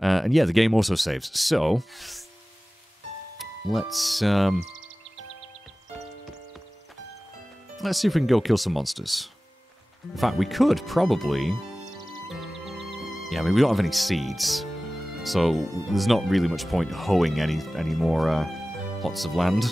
Uh, and yeah, the game also saves. So, let's um, let's see if we can go kill some monsters. In fact, we could probably. Yeah, I mean we don't have any seeds, so there's not really much point hoeing any any more uh, plots of land.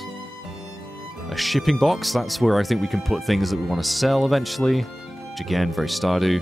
A shipping box, that's where I think we can put things that we want to sell eventually. Which again, very Stardew.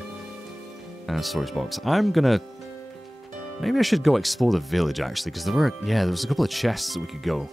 And a storage box. I'm gonna... Maybe I should go explore the village, actually, because there were... Yeah, there was a couple of chests that we could go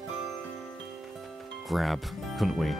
grab, couldn't we?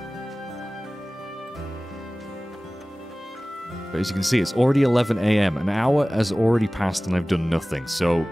But as you can see, it's already 11 a.m. An hour has already passed and I've done nothing. So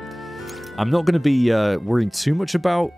I'm not going to be uh, worrying too much about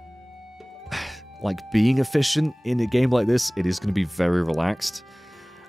like being efficient in a game like this, it is going to be very relaxed.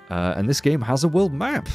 Uh, and this game has a world map.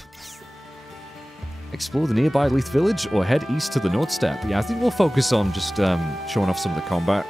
Explore the nearby Lethe village or head east to the North Steppe. Yeah, I think we'll focus on just um, showing off some of the combat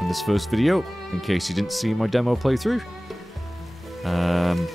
in this first video, in case you didn't see my demo playthrough. Um,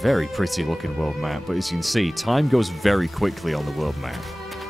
very pretty looking world map, but as you can see, time goes very quickly on the world map.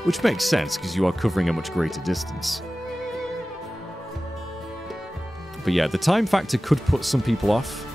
Which makes sense, because you are covering a much greater distance. But yeah, the time factor could put some people off.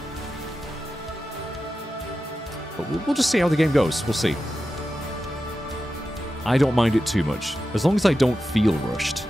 But we'll, we'll just see how the game goes. We'll see. I don't mind it too much. As long as I don't feel rushed.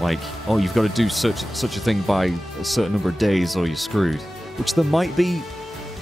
Like, oh, you've got to do such such a thing by a certain number of days or you're screwed. Which there might be,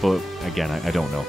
but again, I, I don't know.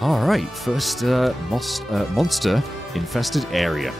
Alright, first uh, uh, monster infested area.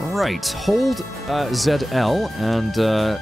Right, hold uh, ZL and uh,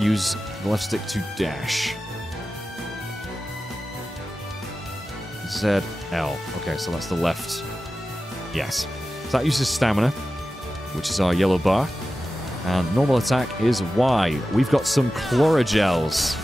use the left stick to dash. ZL. Okay, so that's the left. Yes. So that uses stamina, which is our yellow bar. And normal attack is Y. We've got some Chlorogels.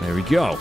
There we go.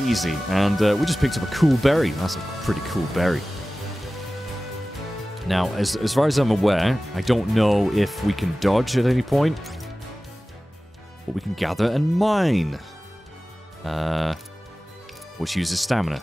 Easy. And uh, we just picked up a cool berry. That's a pretty cool berry. Now, as, as far as I'm aware, I don't know if we can dodge at any point. But we can gather and mine. Uh, which uses stamina.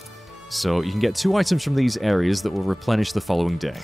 So you can get two items from these areas that will replenish the following day.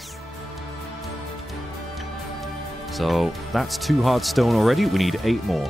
So that's two hard stone already. We need eight more.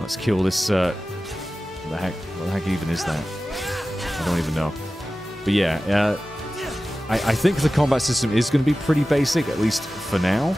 Let's kill this. Uh, what the heck? What the heck even is that? I don't even know. But yeah, uh, I, I think the combat system is going to be pretty basic, at least for now.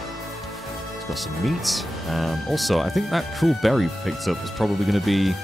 It's got some meat. Um, also, I think that cool berry picked up is probably going to be...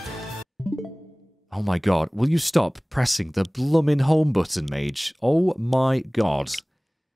Oh my god, will you stop pressing the bloomin' home button, mage? Oh my god.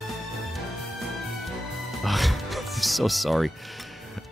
I'm so sorry.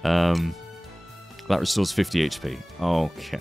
Um, that restores 50 HP. Okay.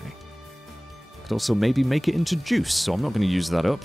Could also maybe make it into juice, so I'm not going to use that up.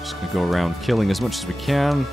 Just going to go around killing as much as we can.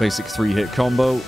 Basic three-hit combo.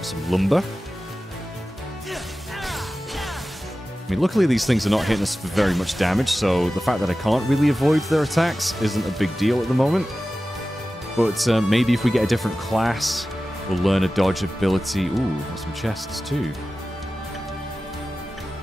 Some lumber. I mean, luckily these things are not hitting us for very much damage, so the fact that I can't really avoid their attacks isn't a big deal at the moment. But uh, maybe if we get a different class, we'll learn a dodge ability. Ooh, some chests too.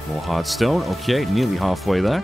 More hardstone. Okay, nearly halfway there.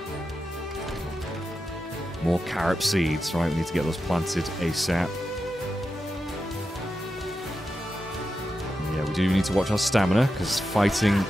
More carrot seeds. Right, we need to get those planted ASAP. Yeah, we do need to watch our stamina, because fighting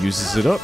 uses it up.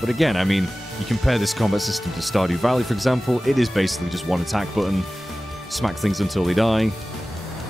But again, I mean, you compare this combat system to Stardew Valley, for example, it is basically just one attack button, smack things until they die.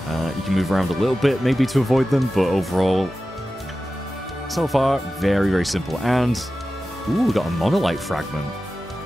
Uh, you can move around a little bit, maybe to avoid them, but overall, so far, very, very simple. And, ooh, we got a monolite fragment.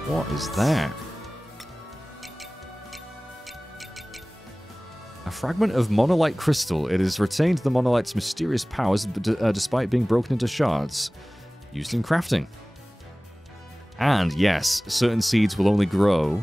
What is that? A fragment of monolite crystal. It has retained the monolite's mysterious powers uh, despite being broken into shards, used in crafting. And yes, certain seeds will only grow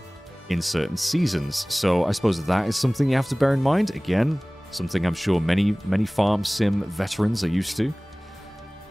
in certain seasons. So I suppose that is something you have to bear in mind. Again, something I'm sure many, many farm sim veterans are used to.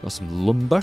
Got some lumber.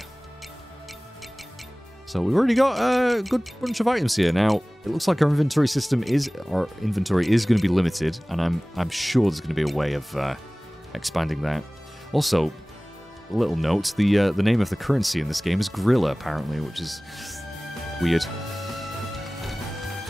So we've already got a good bunch of items here. Now, it looks like our inventory system is, our inventory is going to be limited, and I'm I'm sure there's going to be a way of uh, expanding that. Also, a little note, the uh, the name of the currency in this game is Grilla, apparently, which is weird.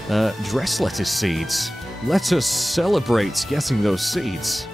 Uh, dress lettuce seeds. Let us celebrate getting those seeds.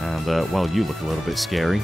And, uh, well, you look a little bit scary.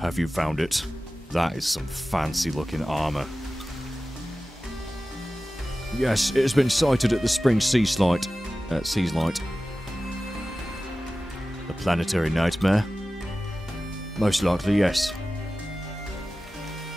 Have you found it? That is some fancy looking armor. Yes, it has been sighted at the Spring Sea Light. Uh, Seas. The planetary nightmare? Most likely, yes.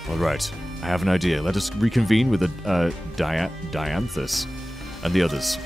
Alright, I have an idea. Let us reconvene with the uh, Dia Dianthus and the others.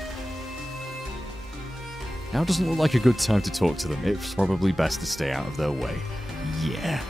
Now doesn't look like a good time to talk to them. It's probably best to stay out of their way. Yeah.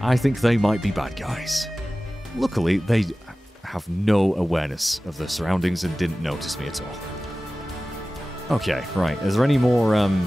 I think they might be bad guys. Luckily, they have no awareness of their surroundings and didn't notice me at all. Okay, right. Is there any more um,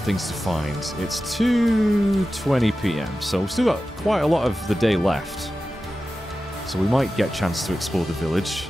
things to find? It's 2.20 p.m., so we've still got quite a lot of the day left. So we might get a chance to explore the village.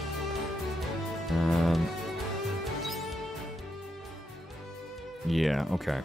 Um, yeah, okay.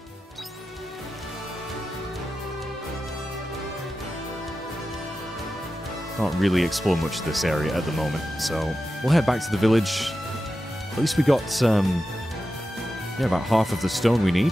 Can't really explore much of this area at the moment, so we'll head back to the village. At least we got, um, yeah, about half of the stone we need.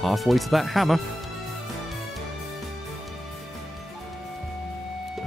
Halfway to that hammer.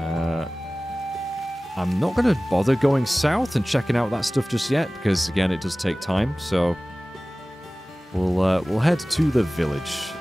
Uh, I'm not going to bother going south and checking out that stuff just yet, because, again, it does take time, so... We'll, uh, we'll head to the village.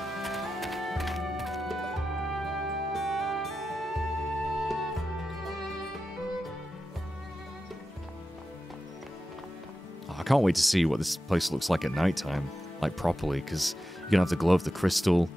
I can't wait to see what this place looks like at nighttime, like properly, because you're gonna have the glow of the crystal,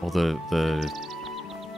all the the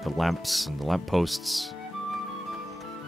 the lamps and the lampposts.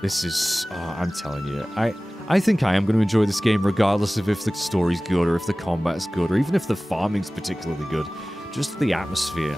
This is, oh, I'm telling you, I I think I am going to enjoy this game regardless of if the story's good or if the combat's good or even if the farming's particularly good. Just the atmosphere.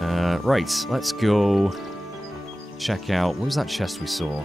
Uh, right, let's go check out, what was that chest we saw?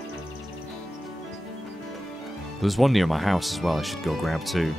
There's one near my house as well I should go grab too.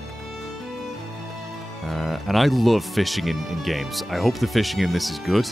Uh, and I love fishing in, in games. I hope the fishing in this is good.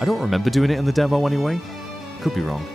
I don't remember doing it in the demo anyway. Could be wrong.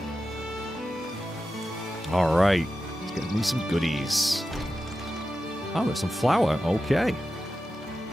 Alright. Let's get me some goodies. Oh, there's some flour. Okay.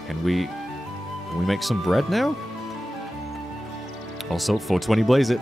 Can we... Can we make some bread now? Also, 420 blaze it.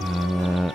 Uh,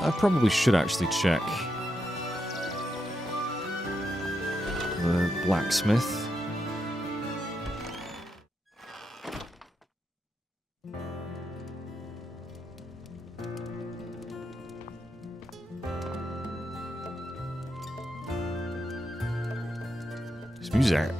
I probably should actually check the blacksmith.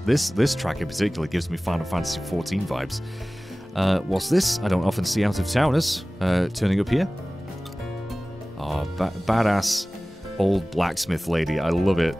This this track in particular gives me Final Fantasy XIV vibes. Uh, what's this? I don't often see out of towners uh, turning up here. Oh, ba badass old blacksmith lady. I love it.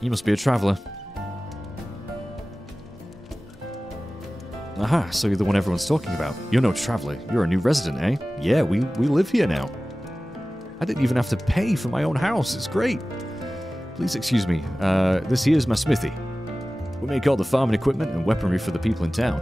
You must be a traveler. Aha, so you're the one everyone's talking about. You're no traveler. You're a new resident, eh? Yeah, we, we live here now. I didn't even have to pay for my own house. It's great. Please excuse me. Uh, this here's my smithy. We make all the farming equipment and weaponry for the people in town.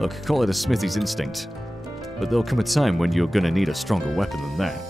Look, call it a smithy's instinct. But there'll come a time when you're gonna need a stronger weapon than that.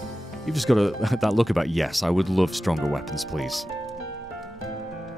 You've just got a, that look about, yes, I would love stronger weapons, please.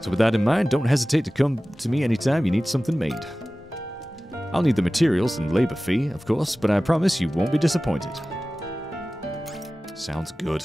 So with that in mind, don't hesitate to come to me anytime you need something made. I'll need the materials and labor fee, of course, but I promise you won't be disappointed. Sounds good.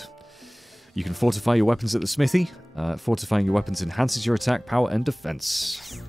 You can fortify your weapons at the smithy. Uh, fortifying your weapons enhances your attack power and defense.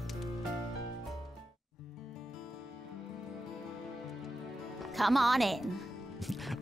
Come on in.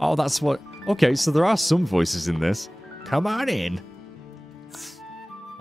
Oh, that's what... Okay, so there are some voices in this. Come on in.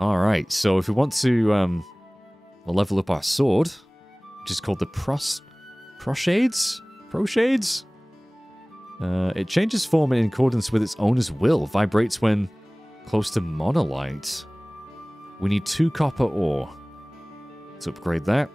Alright, so if we want to um, level up our sword, which is called the Pros... Proshades? Proshades? Uh, it changes form in accordance with its owner's will, vibrates when close to monolite. We need two copper ore to upgrade that.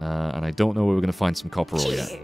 Uh, and I don't know where we're going to find some copper ore yet.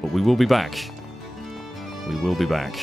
But we will be back. We will be back.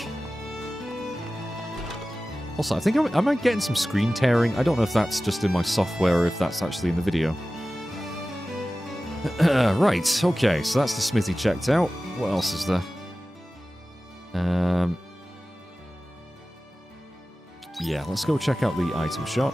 Also, I think I am I getting some screen tearing? I don't know if that's just in my software or if that's actually in the video. right, okay, so that's the smithy checked out. What else is there? Um, yeah, let's go check out the item shop.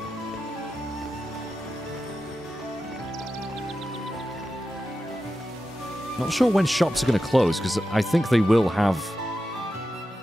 Not sure when shops are going to close, because I think they will have...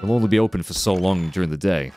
They'll only be open for so long during the day.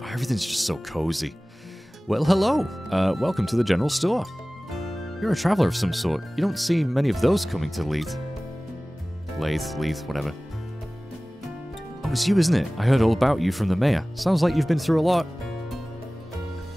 Oh, everything's just so cozy. Well, hello. Uh, welcome to the general store. You're a traveler of some sort. You don't see many of those coming to Lethe. Leith, Leith, whatever. Oh, it's you, isn't it? I heard all about you from the mayor. Sounds like you've been through a lot.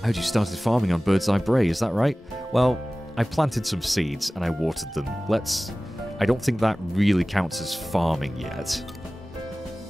I heard you started farming on Bird's Eye Brae, is that right? Well, I planted some seeds and I watered them. Let's... I don't think that really counts as farming yet.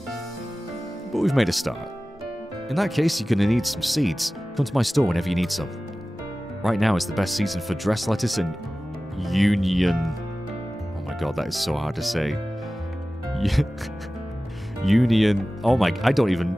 But we've made a start. In that case, you're going to need some seeds. Come to my store whenever you need some. Right now is the best season for dress lettuce and union. Oh my god, that is so hard to say. union. Oh my, I don't even.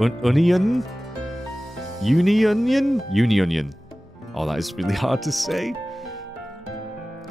Un onion? Unionion? Unionion. Oh, that is really hard to say.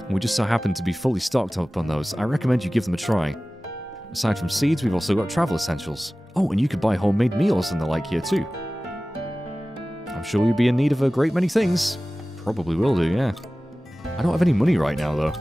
We just so happen to be fully stocked up on those. I recommend you give them a try. Aside from seeds, we've also got travel essentials. Oh, and you can buy homemade meals and the like here too. I'm sure you'll be in need of a great many things. Probably will do, yeah. I don't have any money right now, though.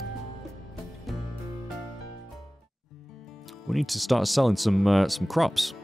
We need to start selling some uh, some crops.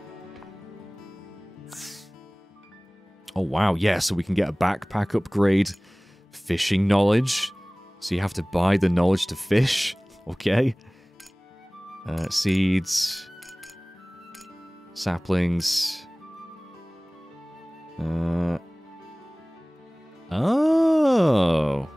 Oh, wow, yeah, so we can get a backpack upgrade. Fishing knowledge. So you have to buy the knowledge to fish. Okay. Uh, seeds. Saplings. Uh, oh.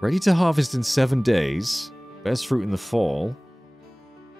Ready to harvest in seven days. Best fruit in the fall.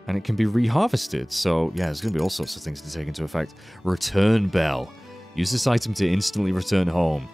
And it can be reharvested. So, yeah, there's going to be all sorts of things to take into effect. Return bell. Use this item to instantly return home.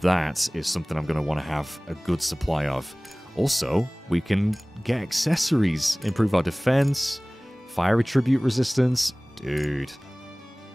That is something I'm going to want to have a good supply of. Also, we can get accessories, improve our defense, fire attribute resistance. Dude,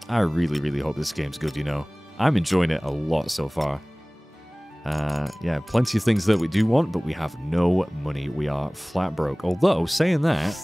I really, really hope this game's good, you know. I'm enjoying it a lot so far. Uh, yeah, plenty of things that we do want, but we have no money. We are flat broke. Although, saying that,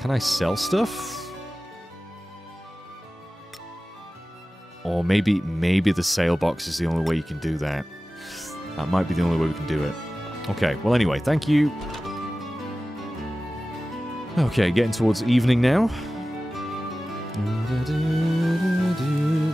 can I sell stuff? Or maybe, maybe the sale box is the only way you can do that. That might be the only way we can do it. Okay, well anyway, thank you. Okay, getting towards evening now.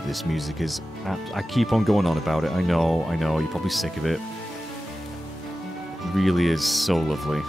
This music is... I keep on going on about it. I know, I know. You're probably sick of it. It really is so lovely.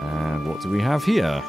And what do we have here?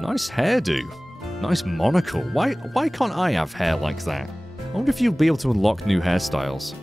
Nice hairdo. Nice monocle. Why why can't I have hair like that? I wonder if you'll be able to unlock new hairstyles.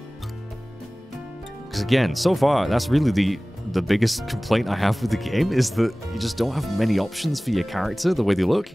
Because again, so far, that's really the the biggest complaint I have with the game is that you just don't have many options for your character, the way they look.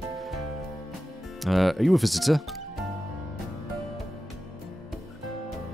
Uh, are you a visitor?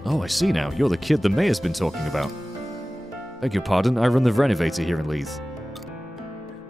Oh, I see now. You're the kid the mayor's been talking about. Beg your pardon, I run the Renovator here in Lethe.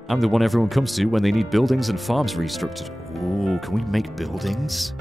I'm the one everyone comes to when they need buildings and farms restructured. Ooh, can we make buildings?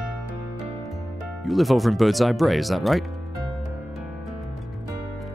You live over in Bird's Eye Brae, is that right?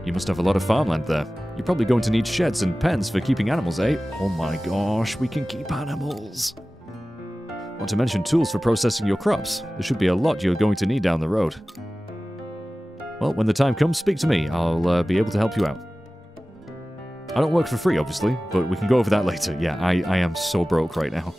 You must have a lot of farmland there. You're probably going to need sheds and pens for keeping animals, eh? Oh my gosh, we can keep animals. Not to mention tools for processing your crops. There should be a lot you're going to need down the road. Well, when the time comes, speak to me. I'll uh, be able to help you out. I don't work for free, obviously, but we can go over that later. Yeah, I, I am so broke right now.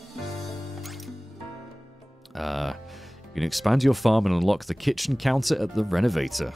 Uh, you can expand your farm and unlock the kitchen counter at the Renovator.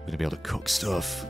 We're gonna be able to cook stuff.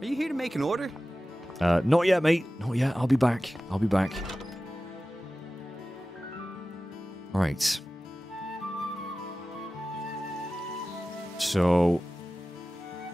Are you here to make an order? Uh, not yet, mate. Not yet. I'll be back. I'll be back. All right. So,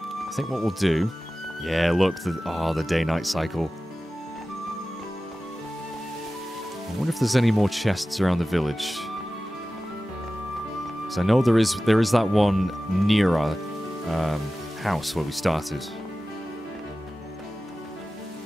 I think what we'll do... Yeah, look. The, oh, the day-night cycle. I wonder if there's any more chests around the village. Because I know there is there is that one near our um, house where we started.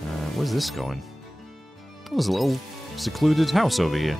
Uh, where's this going? Oh, there's a little secluded house over here.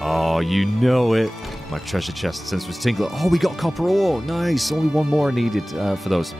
Oh, you know it. My treasure chest sense was tingling. Oh, we got copper ore. Nice. Only one more needed uh, for those.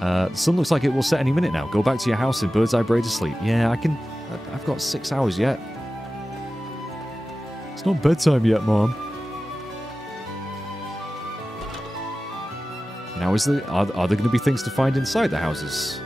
Uh, the sun looks like it will set any minute now. Go back to your house in Bird's Eye Brae to sleep. Yeah, I can... I've got six hours yet. It's not bedtime yet, Mom. Now, is there, are, are there going to be things to find inside the houses?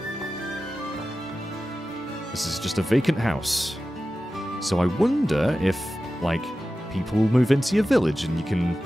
This is just a vacant house. So I wonder if, like, people move into your village and you can...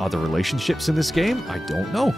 Are there relationships in this game? I don't know.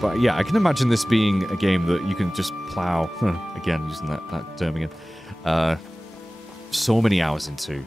But yeah, I can imagine this being a game that you can just plow, again, using that, that term again, uh, so many hours into.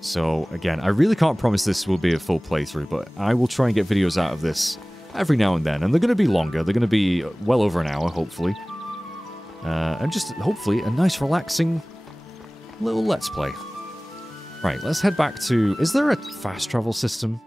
So, again, I really can't promise this will be a full playthrough, but I will try and get videos out of this every now and then. And they're going to be longer. They're going to be well over an hour, hopefully. Uh, and just, hopefully, a nice, relaxing little Let's Play. Right, let's head back to... Is there a fast travel system?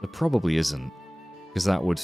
There probably isn't. Because that would...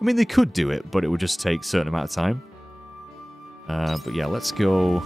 I mean, they could do it, but it would just take a certain amount of time. Uh, but yeah, let's go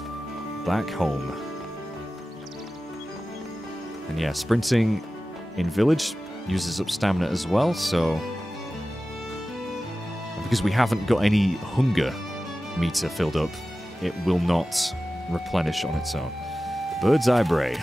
back home. And yeah, sprinting in village uses up stamina as well, so... Because we haven't got any hunger meter filled up, it will not replenish on its own. Bird's Eye Brae.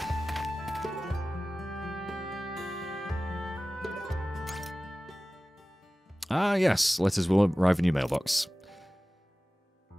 Ah, yes, letters will arrive in your mailbox.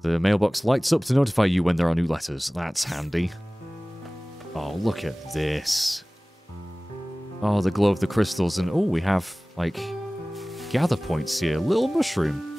The mailbox lights up to notify you when there are new letters. That's handy. Oh, look at this. Oh, the glow of the crystals, and oh, we have, like, gather points here. Little mushroom.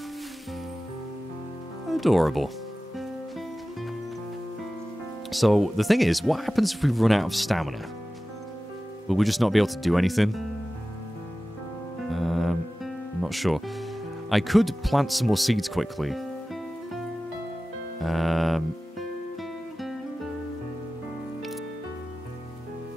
Adorable. So, the thing is, what happens if we run out of stamina? Will we just not be able to do anything? Um, I'm not sure. I could plant some more seeds quickly. Um,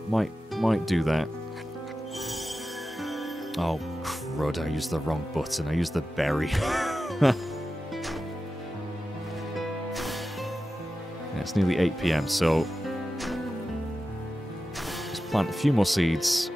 might might do that. Oh, crud, I used the wrong button. I used the berry. it's nearly 8 p.m., so... Let's plant a few more seeds.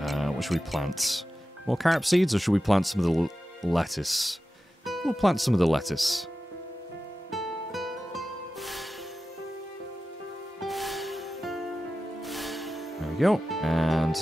Uh, what should we plant? More carrot seeds, or should we plant some of the lettuce? We'll plant some of the lettuce. There we go. And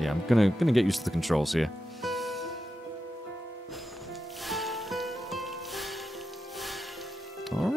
yeah, I'm gonna gonna get used to the controls here.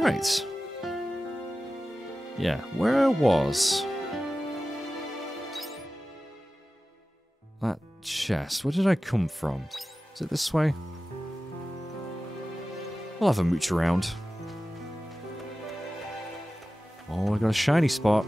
Alright. Yeah, where was... That chest. Where did I come from? Is it this way? We'll have a mooch around. Oh, I got a shiny spot.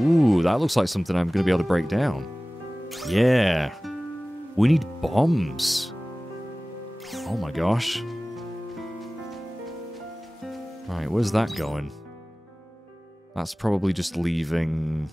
Ooh, that looks like something I'm going to be able to break down. Yeah. We need bombs. Oh my gosh. Right, where's that going? That's probably just leaving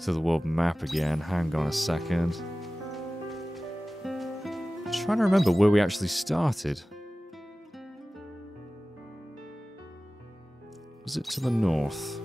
to the world map again. Hang on a second. I'm trying to remember where we actually started. Was it to the north?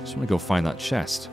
Just want to go find that chest.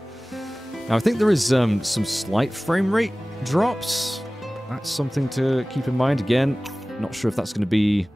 Now, I think there is um, some slight frame rate drops. That's something to keep in mind. Again, not sure if that's going to be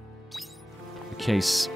the case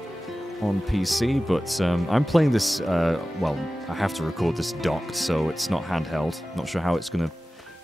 on PC, but um, I'm playing this, uh, well, I have to record this docked, so it's not handheld. Not sure how it's going to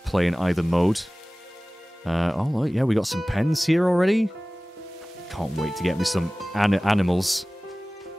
play in either mode. Uh, oh, yeah, we got some pens here already. Can't wait to get me some an animals.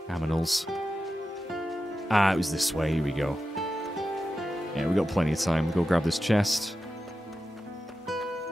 Aminals. Ah, it was this way. Here we go. Yeah, we got plenty of time. Go grab this chest.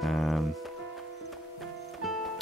Um,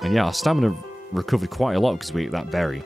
and yeah, our stamina recovered quite a lot because we ate that berry.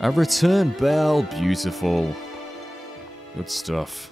A return bell. Beautiful. Good stuff.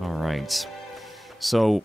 Alright. So,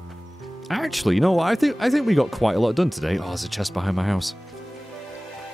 actually, you know what? I think, I think we got quite a lot done today. Oh, there's a chest behind my house.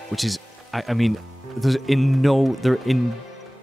Which is, I, I mean, there's in no, there in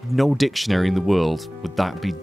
no dictionary in the world would that be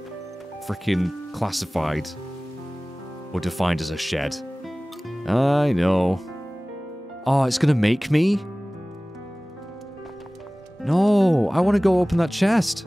freaking classified or defined as a shed. I know. Oh, it's gonna make me? No, I want to go open that chest.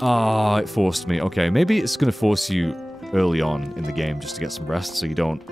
Ah, it forced me. Okay, maybe it's going to force you early on in the game just to get some rest so you don't,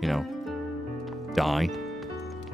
you know, die.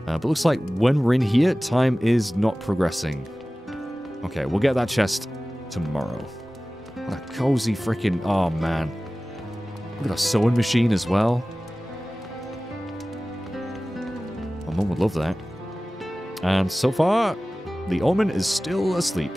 Uh, but looks like when we're in here, time is not progressing. Okay, we'll get that chest tomorrow. What a cozy freaking... Oh, man. We've got a sewing machine as well. Mum would love that. And so far, the omen is still asleep.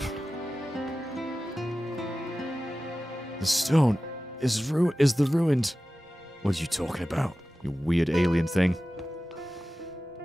The stone is ru is the ruined. What are you talking about? You weird alien thing.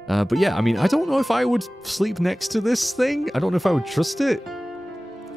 Uh, but yeah, I mean, I don't know if I would sleep next to this thing. I don't know if I would trust it.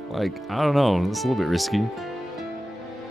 Like, I don't know. It's a little bit risky.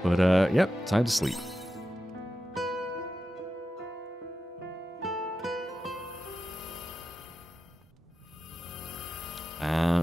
But, uh, yep, time to sleep.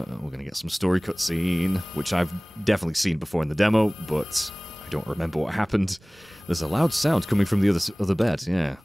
We're going to get some story cutscene, which I've definitely seen before in the demo, but I don't remember what happened. There's a loud sound coming from the other, other bed, yeah.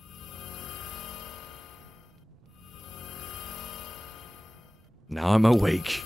Now I'm awake.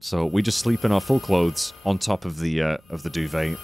So we just sleep in our full clothes on top of the uh, of the duvet.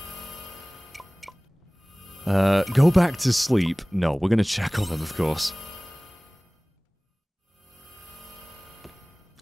Uh, go back to sleep. No, we're gonna check on them, of course.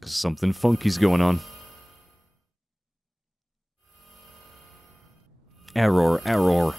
Because something funky's going on. Error, error.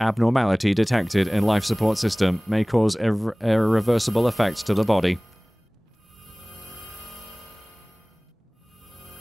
Abnormality detected in life support system may cause irre irreversible effects to the body.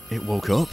It woke up.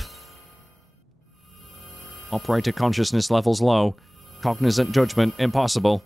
Operator consciousness levels low. Cognizant judgment impossible.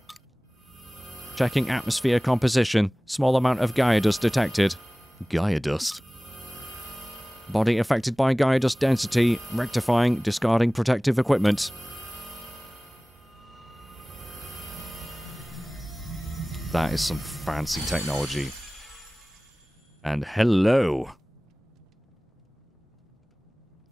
Checking atmosphere composition. Small amount of Gaia dust detected. Gaia dust. Body affected by Gaia dust density. Rectifying, discarding protective equipment. That is some fancy technology. And hello.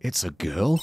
It's a girl?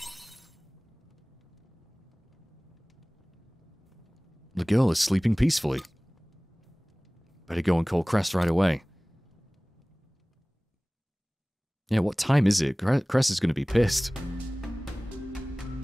The girl is sleeping peacefully. Better go and call Cress right away. Yeah, what time is it? Cress is going to be pissed.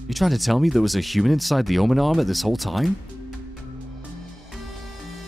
You trying to tell me there was a human inside the Omen armor this whole time?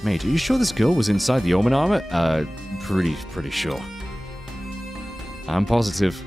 Mate, are you sure this girl was inside the Omen armor? Uh, pretty, pretty sure. I'm positive.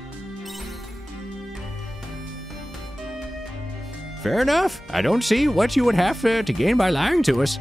Fair enough. I don't see what you would have uh, to gain by lying to us.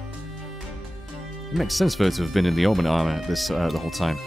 It makes sense for her to have been in the Omen armor this uh, the whole time.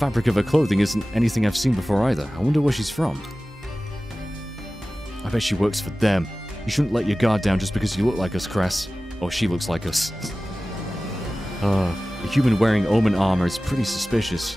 Fabric of her clothing isn't anything I've seen before either. I wonder where she's from. I bet she works for them. You shouldn't let your guard down just because you look like us, Cress. Or she looks like us. uh, a human wearing Omen armor is pretty suspicious.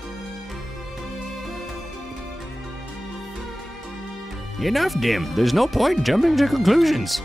Enough, Dim. There's no point jumping to conclusions.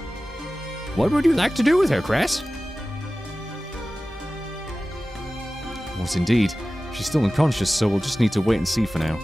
What would you like to do with her, Cress? What indeed? She's still unconscious, so we'll just need to wait and see for now.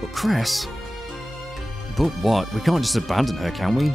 But Cress... But what? We can't just abandon her, can we?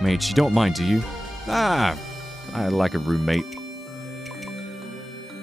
Mage, you don't mind, do you? Ah, I like a roommate.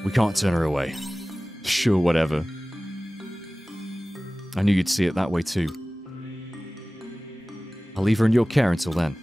We can't turn her away. Sure, whatever. I knew you'd see it that way too. I'll leave her in your care until then.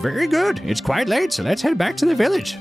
Very good. It's quite late, so let's head back to the village.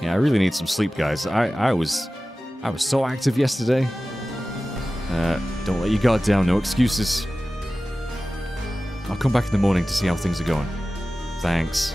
Yeah, I really need some sleep, guys. I, I was I was so active yesterday. Uh, don't let your guard down, no excuses. I'll come back in the morning to see how things are going. Thanks.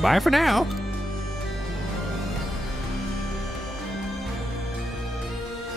Bye for now.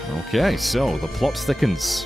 Okay, so the plot thickens.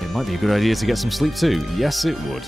It might be a good idea to get some sleep too. Yes, it would.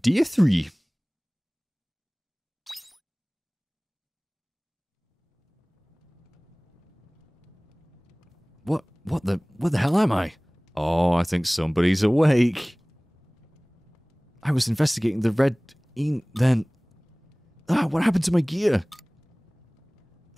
Dear 3. What what the what the hell am I? Oh, I think somebody's awake. I was investigating the red in then. Ah, what happened to my gear?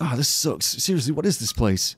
Ah, this sucks. Seriously, what is this place?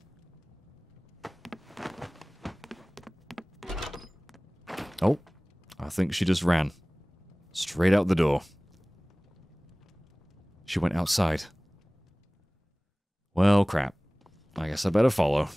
Oh, I think she just ran. Straight out the door. She went outside. Well, crap. I guess I better follow.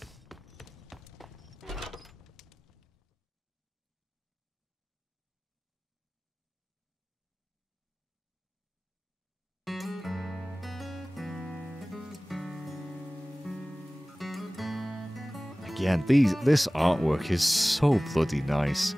Again, these this artwork is so bloody nice.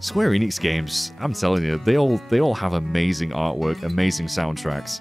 Square Enix games, I'm telling you, they all they all have amazing artwork, amazing soundtracks.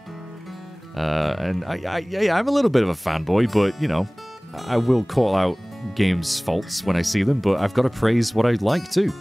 Uh, and I, I, yeah, I'm a little bit of a fanboy, but you know, I will call out games' faults when I see them. But I've got to praise what I like too.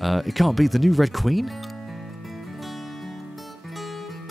Uh, it can't be the new Red Queen.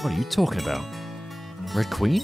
What are you talking about? Red Queen?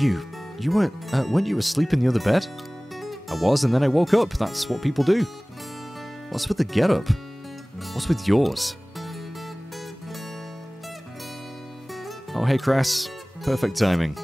You, you weren't, uh, weren't you asleep in the other bed? I was, and then I woke up. That's what people do. What's with the getup? What's with yours? Oh, hey, Cress. Perfect timing.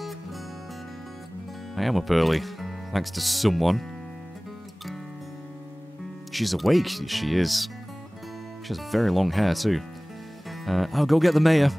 I am up early, thanks to someone. She's awake, she is. She has very long hair, too. Uh, I'll go get the mayor.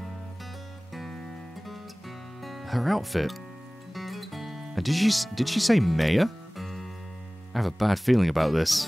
Her outfit. Did she did she say mayor? I have a bad feeling about this.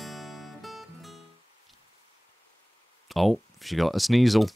Oh, she got a sneasel.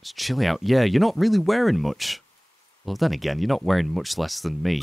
It's chilly out. Yeah, you're not really wearing much. Well, then again, you're not wearing much less than me.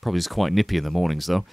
Probably is quite nippy in the mornings, though.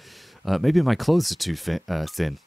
Uh, maybe my clothes are too uh, thin.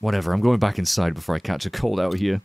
Whatever, I'm going back inside before I catch a cold out here.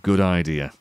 Good idea.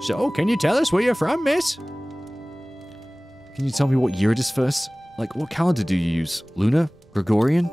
So, can you tell us where you're from, miss? Can you tell me what year it is first? Like, what calendar do you use? Luna? Gregorian?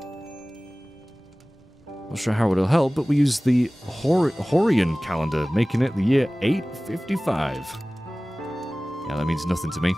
Not sure how it'll help, but we use the Hor Horian calendar, making it the year 855. Yeah, that means nothing to me.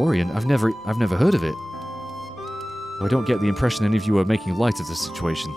Horian? I've never, I've never heard of it. Well, I don't get the impression any of you are making light of the situation.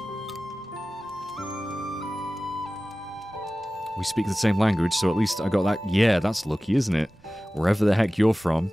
We speak the same language, so at least I got that. Yeah, that's lucky, isn't it? Wherever the heck you're from,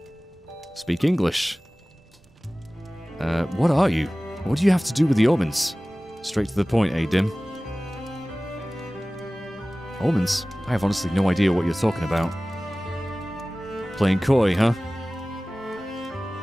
speak English. Uh, what are you? What do you have to do with the omens? Straight to the point, eh, Dim? Omens? I have honestly no idea what you're talking about. Playing coy, huh?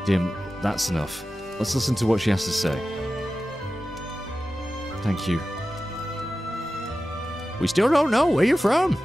Dim, that's enough. Let's listen to what she has to say. Thank you. We still don't know where you're from.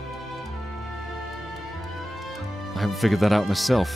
I haven't figured that out myself.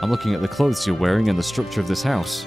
I'm looking at the clothes you're wearing and the structure of this house.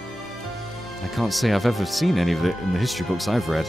I can't say I've ever seen any of it in the history books I've read.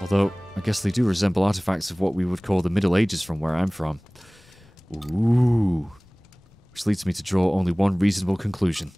Although, I guess they do resemble artifacts of what we would call the Middle Ages from where I'm from. Ooh. Which leads me to draw only one reasonable conclusion.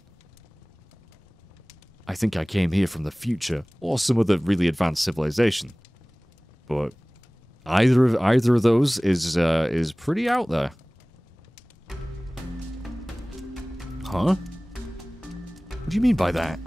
I think I came here from the future, or some other really advanced civilization. But either of either of those is uh, is pretty out there. Huh? What do you mean by that?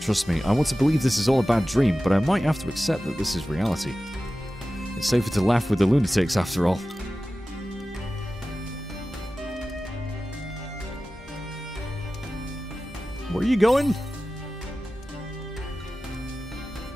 Trust me, I want to believe this is all a bad dream, but I might have to accept that this is reality. It's safer to laugh with the lunatics after all. Going?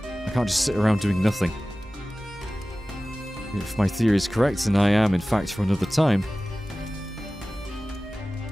I can't just sit around doing nothing. If my theory is correct, and I am, in fact, for another time,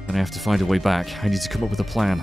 then I have to find a way back. I need to come up with a plan.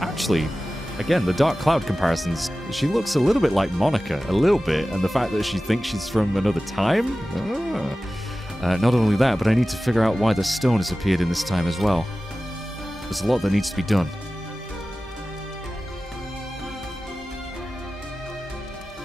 Actually, again, the Dark Cloud comparisons, she looks a little bit like Monica, a little bit, and the fact that she thinks she's from another time? Ah. Uh, not only that, but I need to figure out why the stone has appeared in this time as well. There's a lot that needs to be done.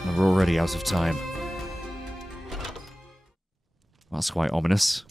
And we're already out of time. That's quite ominous.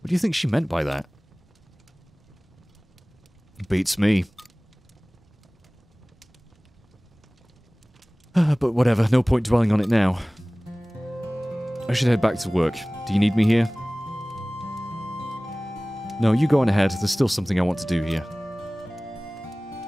What do you think she meant by that? Beats me. Uh, but whatever, no point dwelling on it now. I should head back to work. Do you need me here? No, you go on ahead. There's still something I want to do here.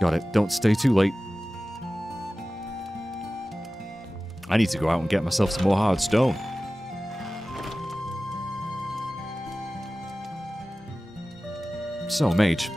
Got it. Don't stay too late. I need to go out and get myself some more hard stone. So, Mage.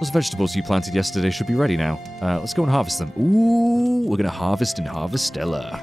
Those vegetables you planted yesterday should be ready now. Uh, let's go and harvest them. Ooh, we're going to harvest in Harvestella.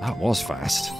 That was fast.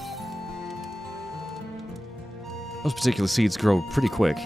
Those particular seeds grow pretty quick.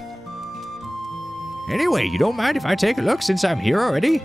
Anyway, you don't mind if I take a look since I'm here already?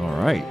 Alright.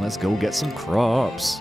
Let's go get some crops.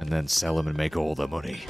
And then sell them and make all the money.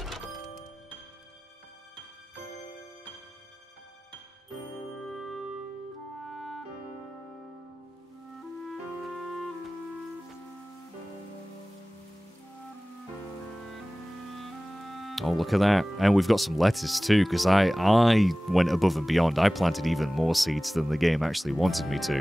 Look at that. And we've got some lettuce too, because I, I went above and beyond. I planted even more seeds than the game actually wanted me to.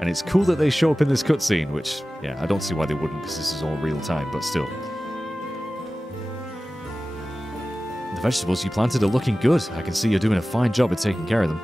And it's cool that they show up in this cutscene, which, yeah, I don't see why they wouldn't, because this is all real time, but still. The vegetables you planted are looking good. I can see you're doing a fine job of taking care of them.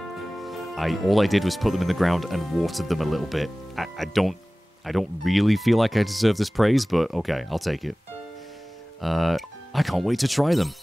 I all I did was put them in the ground and watered them a little bit. I, I don't I don't really feel like I deserve this praise, but okay, I'll take it. Uh, I can't wait to try them.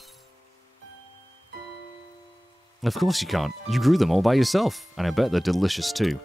Of course you can't. You grew them all by yourself, and I bet they're delicious too.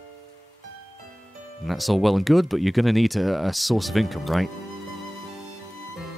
And that's all well and good, but you're going to need a, a source of income, right?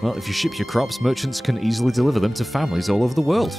Well, if you ship your crops, merchants can easily deliver them to families all over the world.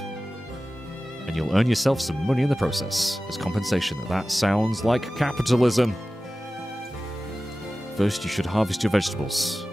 And you'll earn yourself some money in the process as compensation. That sounds like capitalism. First, you should harvest your vegetables.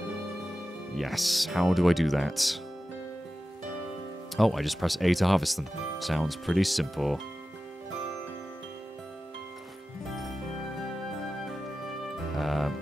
Yes, how do I do that? Oh, I just press A to harvest them. Sounds pretty simple. Um,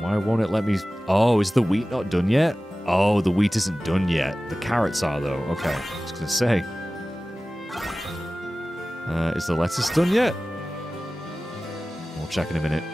why won't it let me... Oh, is the wheat not done yet? Oh, the wheat isn't done yet. The carrots are, though. Okay, I was going to say. Uh, is the lettuce done yet? We'll check in a minute.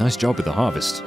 Nice job with the harvest.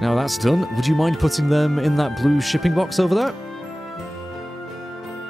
Now that's done. Would you mind putting them in that blue shipping box over there?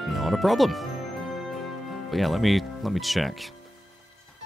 Not a problem. But yeah, let me let me check.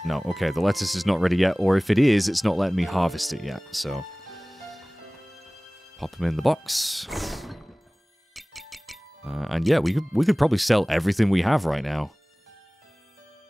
No, okay, the lettuce is not ready yet, or if it is, it's not letting me harvest it yet, so... Pop them in the box. Uh, and yeah, we could, we could probably sell everything we have right now.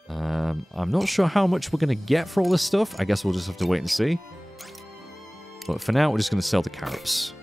Um, I'm not sure how much we're going to get for all this stuff. I guess we'll just have to wait and see. But for now, we're just going to sell the carrots.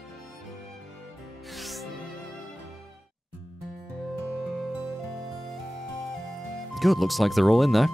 Good, looks like they're all in there.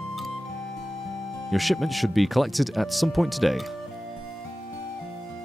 Your shipment should be collected at some point today.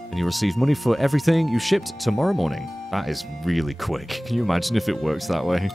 And you'll receive money for everything you shipped tomorrow morning. That is really quick. Can you imagine if it works that way?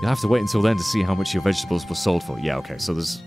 You'll have to wait until then to see how much your vegetables were sold for. Yeah, okay, so there's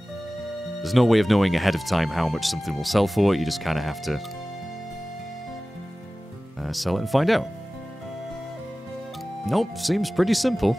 there's no way of knowing ahead of time how much something will sell for. You just kind of have to uh, sell it and find out. Nope, seems pretty simple.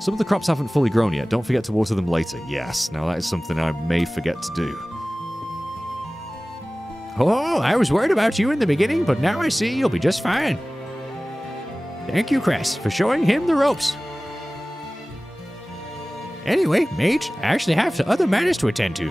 Some of the crops haven't fully grown yet. Don't forget to water them later. Yes, now that is something I may forget to do. Oh, I was worried about you in the beginning, but now I see you'll be just fine. Thank you, Cress, for showing him the ropes. Anyway, Mage, I actually have some other matters to attend to.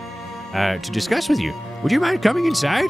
Uh, to discuss with you. Would you mind coming inside?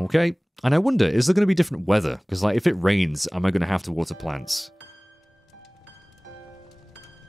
Okay. And I wonder, is there going to be different weather? Because, like, if it rains, am I going to have to water plants?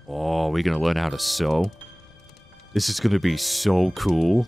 Oh, we're we going to learn how to sew? This is going to be so cool.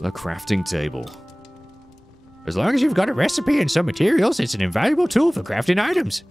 The crafting table. As long as you've got a recipe and some materials, it's an invaluable tool for crafting items.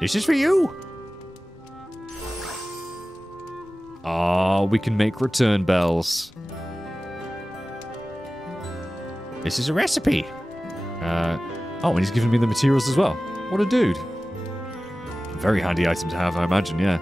This is for you. Oh, we can make return bells. This is a recipe. Uh, oh, and he's given me the materials as well. What a dude. Very handy item to have, I imagine, yeah.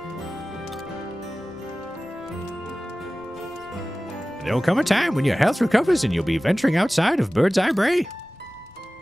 There'll come a time when your health recovers and you'll be venturing outside of Bird's Eye Brae.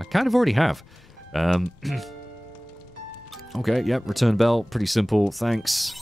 I kind of already have. Um, okay, yep, return bell. Pretty simple, thanks.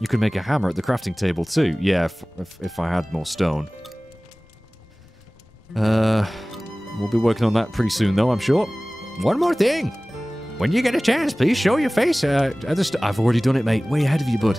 You can make a hammer at the crafting table too. Yeah, if, if, if I had more stone. Uh, we'll be working on that pretty soon though, I'm sure. One more thing. When you get a chance, please show your face uh, at the I've already done it, mate. Way ahead of you, bud.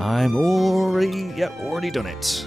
I'm already, yep, already done it.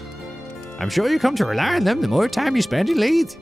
I'm sure you come to rely on them the more time you spend in Lethe.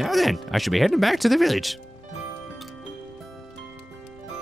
Now then, I should be heading back to the village.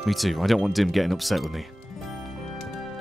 Me too. I don't want Dim getting upset with me.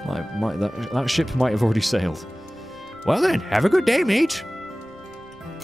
Might, that, that ship might have already sailed. Well then, have a good day, mate.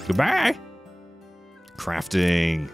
Goodbye. Crafting.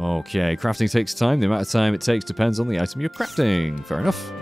Okay, crafting takes time. The amount of time it takes depends on the item you're crafting. Fair enough.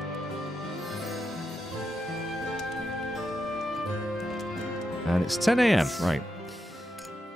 And it's 10 a.m. Right.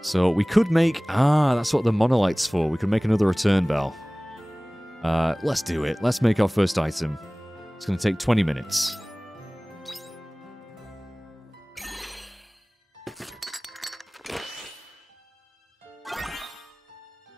So we could make... Ah, that's what the monolite's for. We could make another return bell. Uh, let's do it. Let's make our first item. It's going to take 20 minutes.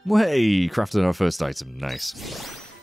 Way crafted our first item. Nice.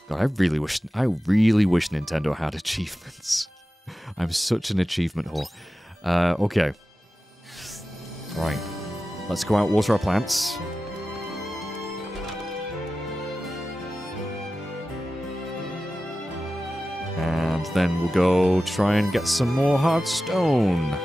God, I really wish I really wish Nintendo had achievements. I'm such an achievement whore. Uh, okay. Right. Let's go out water our plants. And then we'll go try and get some more hard stone.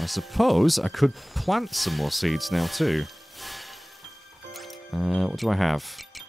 I suppose I could plant some more seeds now too. Uh, what do I have?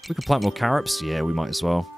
We could plant more carrots? Yeah, we might as well.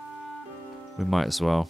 We might as well.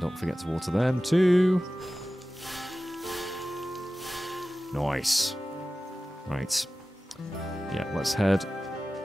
Don't forget to water them too. Nice. Right. Yeah, let's head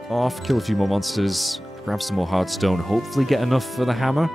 off, kill a few more monsters, grab some more hard stone, hopefully get enough for the hammer.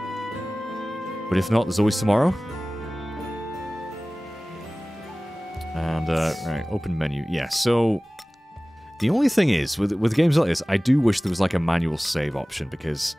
But if not, there's always tomorrow. And, uh, right, open menu. Yeah, so... The only thing is, with, with games like this, I do wish there was, like, a manual save option, because...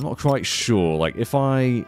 I'm not quite sure. Like, if I...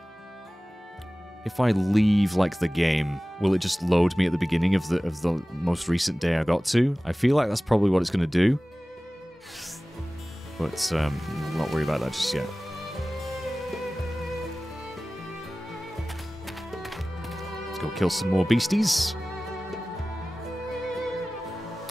if I leave like the game, will it just load me at the beginning of the of the most recent day I got to? I feel like that's probably what it's going to do. But um, I'm not worried about that just yet. Let's go kill some more beasties.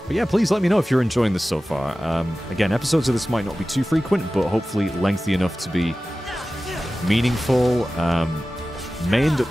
But yeah, please let me know if you're enjoying this so far. Um, again, episodes of this might not be too frequent, but hopefully lengthy enough to be meaningful. Um, may end up.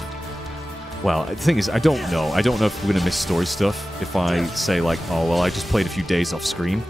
Well, the thing is, I don't know. I don't know if we're going to miss story stuff if I say, like, oh, well, I just played a few days off screen.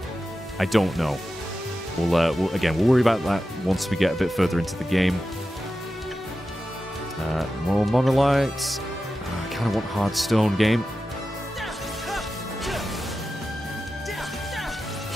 I don't know. We'll, uh, we'll again, we'll worry about that once we get a bit further into the game. Uh, more monolites. Uh, I kind of want hard stone game.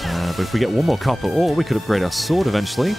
Uh, but if we get one more copper, or we could upgrade our sword eventually.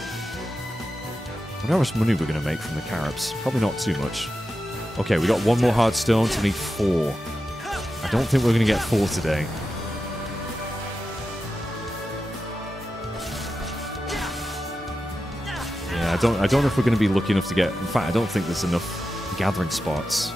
Wonder how much money we're going to make from the carrots. Probably not too much. Okay, we got one more hard stone, we need four. I don't think we're going to get four today. Yeah, I don't, I don't know if we're going to be lucky enough to get... In fact, I don't think there's enough gathering spots.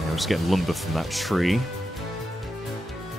Yeah, we're just getting lumber from that tree.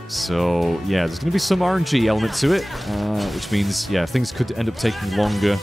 So, yeah, there's going to be some RNG element to it, uh, which means, yeah, things could end up taking longer.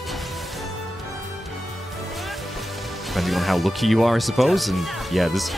Depending on how lucky you are, I suppose. And, yeah, there's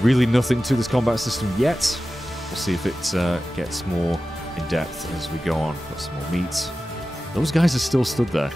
really nothing to this combat system yet. We'll see if it uh, gets more in-depth as we go on. Got some more meat. Those guys are still stood there.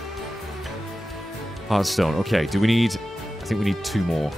Hardstone. Okay, do we need... I think we need two more.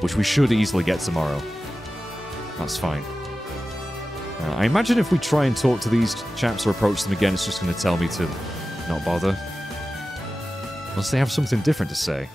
Which we should easily get tomorrow. That's fine. Uh, I imagine if we try and talk to these chaps or approach them again, it's just going to tell me to not bother. Unless they have something different to say.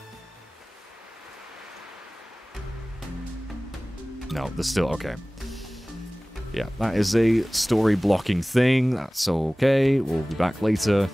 No, they're still... Okay. Yeah, that is a story blocking thing. That's okay. We'll be back later.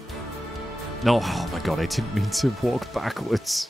No, oh my god, I didn't mean to walk backwards.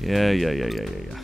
Yeah, yeah, yeah, yeah, yeah, yeah.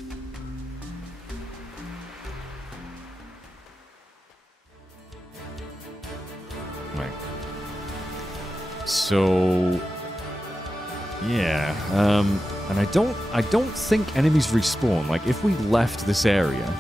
Right. So yeah, um and I don't I don't think enemies respawn. Like if we left this area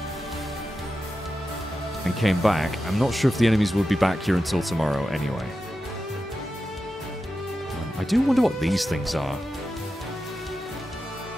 and came back, I'm not sure if the enemies would be back here until tomorrow anyway. Um, I do wonder what these things are.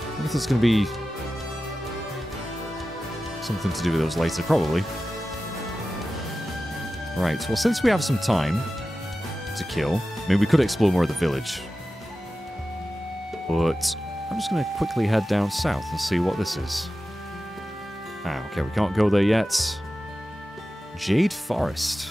I wonder if there's going to be something to do with those later, probably. Right, well, since we have some time to kill, I mean, we could explore more of the village. But I'm just going to quickly head down south and see what this is. Ah, okay, we can't go there yet. Jade Forest.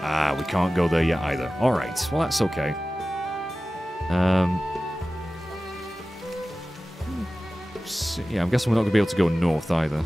Ah, we can't go there yet either. Alright, well that's okay. Um, so, yeah, I'm guessing we're not going to be able to go north either.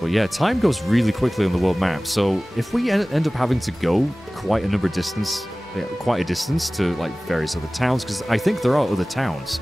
But yeah, time goes really quickly on the world map, so if we end up having to go quite a number of distance, eh, quite a distance to like various other towns, because I think there are other towns.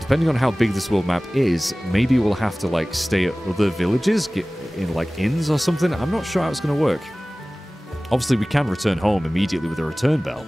Depending on how big this world map is, maybe we'll have to like stay at other villages, get in like inns or something. I'm not sure how it's going to work. Obviously, we can return home immediately with a return bell,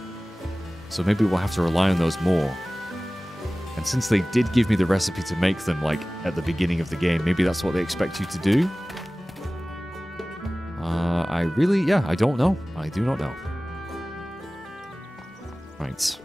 so maybe we'll have to rely on those more. And since they did give me the recipe to make them, like, at the beginning of the game, maybe that's what they expect you to do? Uh, I really, yeah, I don't know. I do not know. Right.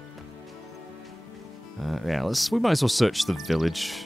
Uh, yeah, let's, we might as well search the village.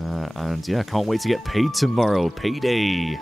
Uh, and yeah, can't wait to get paid tomorrow. Payday!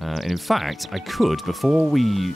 Uh, and in fact, I could, before we...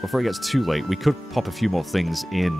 Before it gets too late, we could pop a few more things in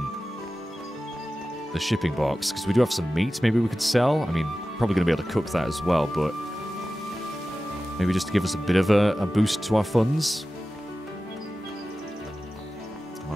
the shipping box, because we do have some meat maybe we could sell. I mean, probably going to be able to cook that as well, but maybe just to give us a bit of a, a boost to our funds.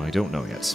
I don't know yet.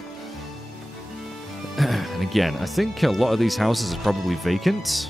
and again, I think a lot of these houses are probably vacant.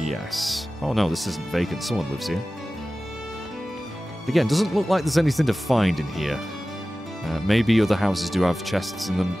Yes. Oh no, this isn't vacant. Someone lives here. Again, doesn't look like there's anything to find in here. Uh, maybe other houses do have chests in them.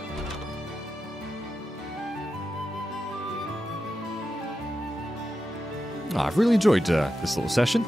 Oh, I've really enjoyed uh, this little session.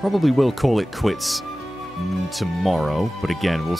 Probably will call it quits mm, tomorrow, but again, we'll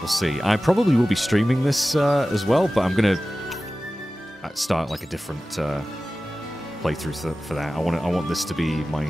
we'll see. I probably will be streaming this uh, as well, but I'm gonna uh, start like a different uh, playthrough for, that. I want I want this to be my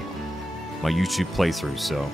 my YouTube playthrough. So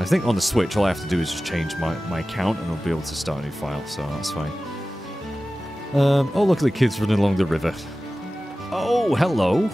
I think on the Switch, all I have to do is just change my my account, and I'll be able to start a new file. So that's fine. Um, oh, look at the kids running along the river. Oh, hello.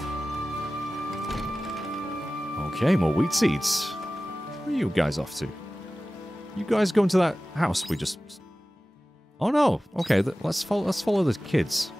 Okay, more wheat seeds. Where are you guys off to? You guys going to that house we just... Oh no. Okay, let's follow, let's follow the kids.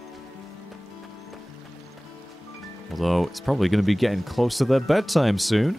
Although, it's probably going to be getting close to their bedtime soon.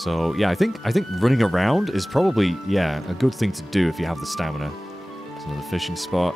So, yeah, I think I think running around is probably, yeah, a good thing to do if you have the stamina. There's another fishing spot.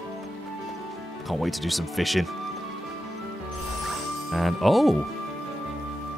Can't wait to do some fishing. And, oh!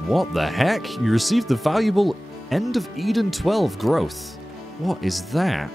What the heck? You received the valuable End of Eden 12 growth. What is that?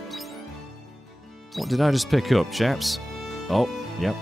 What did I just pick up, chaps? Oh, yep.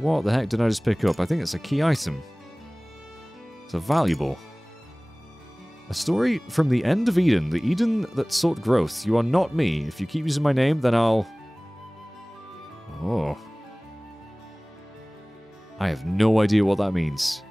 What the heck did I just pick up? I think it's a key item. A valuable. A story from the end of Eden, the Eden that sought growth. You are not me. If you keep using my name, then I'll... Oh. I have no idea what that means.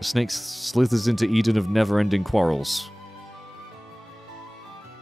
A snake slithers into Eden of never-ending quarrels.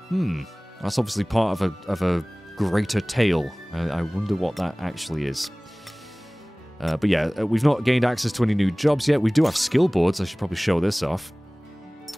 Hmm. That's obviously part of a, of a greater tale. I, I wonder what that actually is. Uh, but yeah, uh, we've not gained access to any new jobs yet. We do have skill boards. I should probably show this off.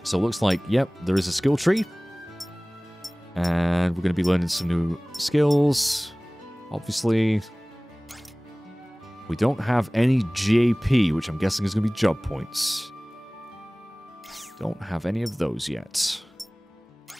So it looks like, yep, there is a skill tree. And we're going to be learning some new skills. Obviously, we don't have any JP, which I'm guessing is going to be job points. Don't have any of those yet.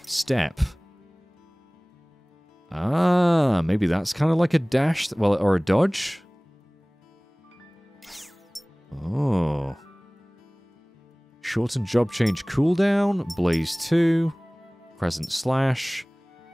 Step. Ah, maybe that's kind of like a dash, well, or a dodge. Oh. Shorten job change cooldown, blaze 2, crescent slash,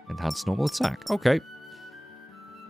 enhance normal attack. Okay.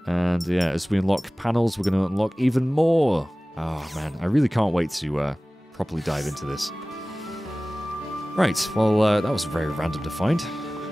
And yeah, as we unlock panels, we're going to unlock even more. Oh man, I really can't wait to uh, properly dive into this. Right, well, uh, that was very random to find.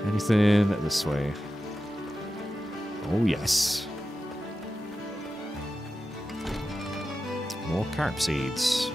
Anything this way? Oh yes. More carp seeds.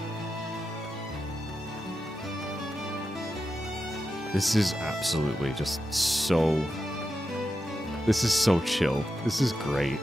This is absolutely just so... This is so chill. This is great.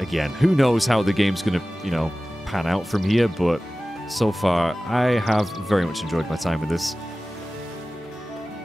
Again, who knows how the game's gonna, you know, pan out from here, but so far, I have very much enjoyed my time with this.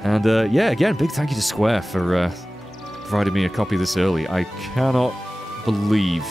And uh, yeah, again, big thank you to Square for uh, providing me a copy this early. I cannot believe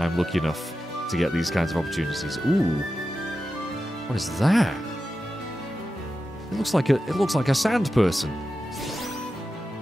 I'm lucky enough to get these kinds of opportunities. Ooh, what is that? It looks like a it looks like a sand person.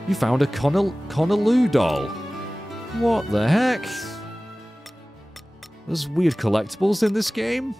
You found a Conal Conaloo doll. What the heck? There's weird collectibles in this game.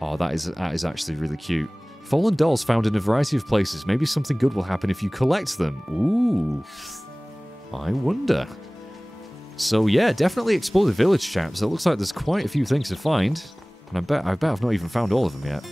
Oh, that is that is actually really cute. Fallen dolls found in a variety of places. Maybe something good will happen if you collect them. Ooh. I wonder. So yeah, definitely explore the village, chaps. It looks like there's quite a few things to find. And I bet I bet I've not even found all of them yet.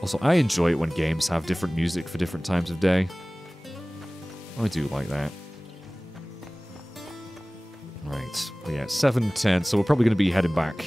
Also, I enjoy it when games have different music for different times of day. I do like that. Right. Well, yeah, 7.10, so we're probably going to be heading back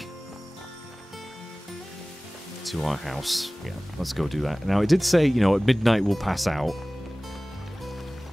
to our house. Yeah, let's go do that. Now, it did say, you know, at midnight we'll pass out.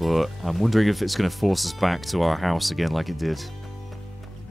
But I'm wondering if it's going to force us back to our house again like it did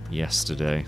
yesterday.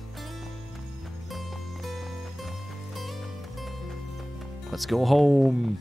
Let's go home.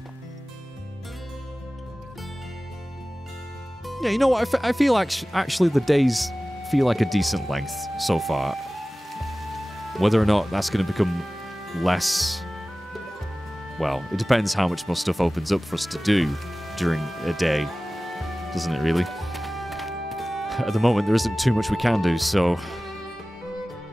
Yeah, you know what? I, I feel actu- actually the days feel like a decent length so far. Whether or not that's going to become less. Well, it depends how much more stuff opens up for us to do during a day, doesn't it, really? At the moment, there isn't too much we can do, so.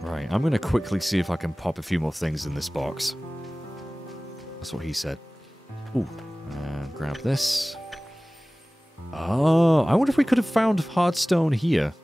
Right, I'm going to quickly see if I can pop a few more things in this box. That's what he said. Ooh, and grab this. Oh, I wonder if we could have found hardstone here.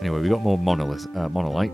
Anyway, we got more monolith, uh, monolite.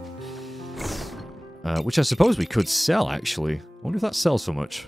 Uh, which I suppose we could sell, actually. I wonder if that sells for much.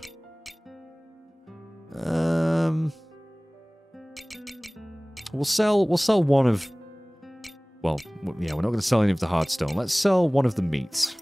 We'll sell. We'll sell one of. Well, yeah, we're not going to sell any of the hardstone. Let's sell one of the meats,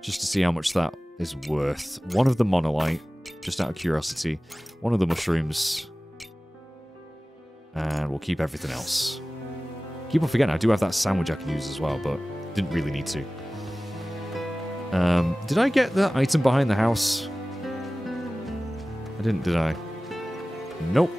just to see how much that is worth. One of the monolite, just out of curiosity. One of the mushrooms, and we'll keep everything else. Keep on forgetting, I do have that sandwich I can use as well, but didn't really need to. Um, did I get the item behind the house? I didn't, did I? Nope.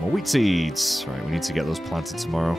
More wheat seeds. Right, we need to get those planted tomorrow.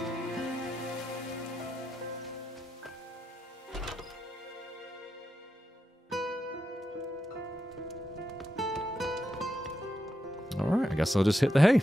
Alright, I guess I'll just hit the hay.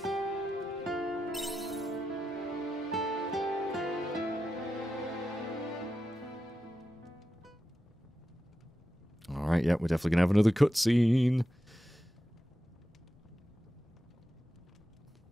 Alright, yeah, we're definitely going to have another cutscene.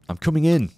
I'm coming in.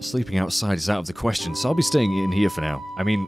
Sleeping outside is out of the question, so I'll be staying in here for now. I mean,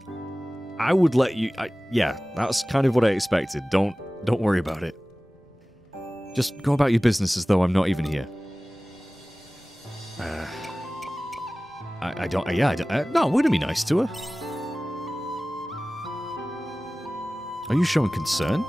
I would let you. I, yeah, that's kind of what I expected. Don't don't worry about it. Just go about your business as though I'm not even here. Uh, I, I don't. Yeah, I don't, uh, no, wouldn't be nice to her. Are you showing concern?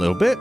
Little bit.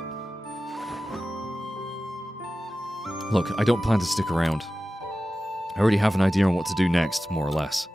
Look, I don't plan to stick around. I already have an idea on what to do next, more or less.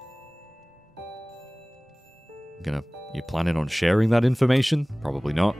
Gonna... You planning on sharing that information? Probably not.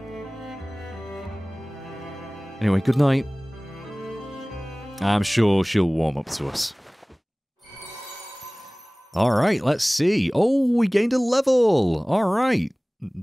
Anyway, good night. I'm sure she'll warm up to us. Alright, let's see. Oh, we gained a level! Alright.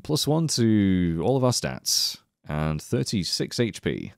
Plus one to all of our stats and 36 HP.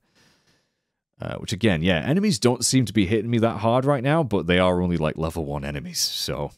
Uh, which again, yeah, enemies don't seem to be hitting me that hard right now, but they are only like level 1 enemies, so...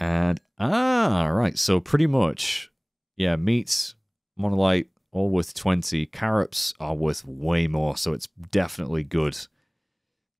And, ah, right, so pretty much, yeah, meat, monolite, all worth 20. Carrots are worth way more, so it's definitely good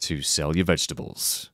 to sell your vegetables.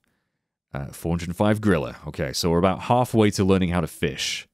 Uh, 405 griller. Okay, so we're about halfway to learning how to fish.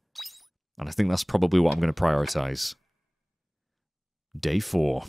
And I think that's probably what I'm going to prioritize. Day four.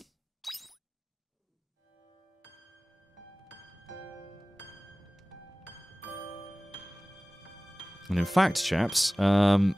And in fact, chaps, um,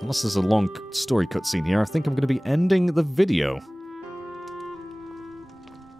unless there's a long story cutscene here, I think I'm going to be ending the video.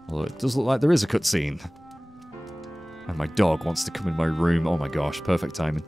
Although it does look like there is a cutscene. And my dog wants to come in my room. Oh my gosh, perfect timing.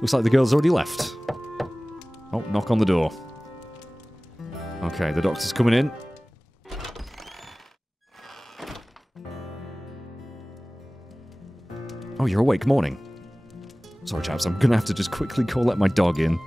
Looks like the girl's already left. Oh, knock on the door. Okay, the doctor's coming in. Oh, you're awake. Morning. Sorry, chaps. I'm gonna have to just quickly call let my dog in.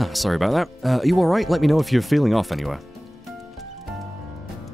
Ah, sorry about that. Uh, are you alright? Let me know if you're feeling off anywhere.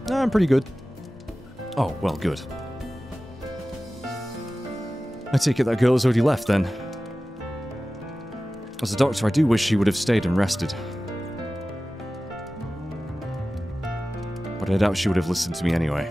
I'm pretty good. Oh, well, good. I take it that girl has already left, then. As a doctor, I do wish she would have stayed and rested. But I doubt she would have listened to me anyway.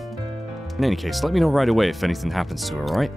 In any case, let me know right away if anything happens to her, alright?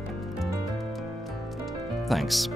Thanks.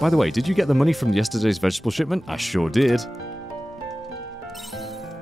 By the way, did you get the money from yesterday's vegetable shipment? I sure did.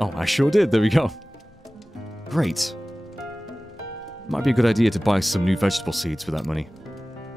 Oh, I sure did. There we go. Great. Might be a good idea to buy some new vegetable seeds with that money.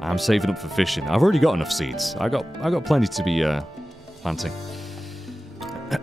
I'm saving up for fishing. I've already got enough seeds. I got I got plenty to be uh, planting.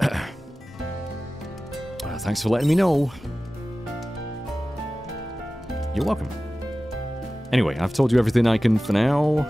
thanks for letting me know. You're welcome. Anyway, I've told you everything I can for now.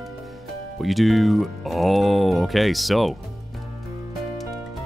What you do... Oh, okay, so...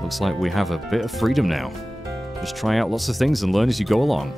Looks like we have a bit of freedom now. Just try out lots of things and learn as you go along.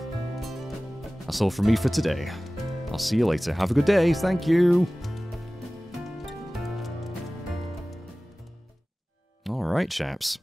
That's all from me for today. I'll see you later. Have a good day. Thank you. Alright, chaps.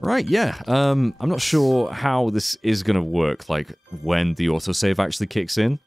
Right, yeah. Um, I'm not sure how this is going to work, like when the autosave actually kicks in.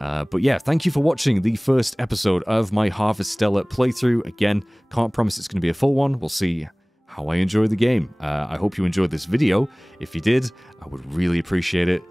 Uh, but yeah, thank you for watching the first episode of my Harvestella playthrough. Again, can't promise it's going to be a full one. We'll see how I enjoy the game. Uh, I hope you enjoyed this video. If you did, I would really appreciate it.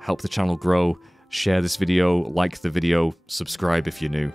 Help the channel grow. Share this video, like the video, subscribe if you're new.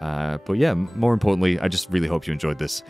Uh, but yeah, more importantly, I just really hope you enjoyed this.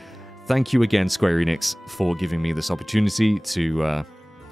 Thank you again, Square Enix, for giving me this opportunity to uh,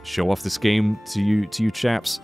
show off this game to you, to you chaps.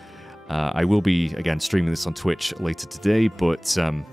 Uh, I will be again streaming this on Twitch later today, but um,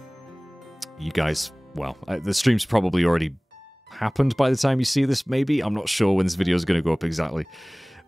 you guys, well, uh, the stream's probably already happened by the time you see this. Maybe I'm not sure when this video is going to go up exactly,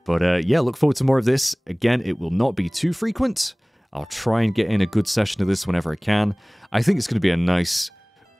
but uh, yeah, look forward to more of this. Again, it will not be too frequent. I'll try and get in a good session of this whenever I can. I think it's going to be a nice,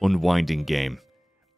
unwinding game.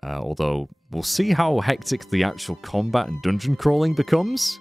Uh, although, we'll see how hectic the actual combat and dungeon crawling becomes.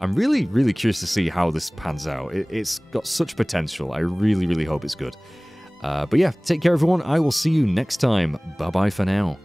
I'm really, really curious to see how this pans out. It, has got such potential. I really, really hope it's good. Uh, but yeah, take care, everyone. I will see you next time. Bye bye for now.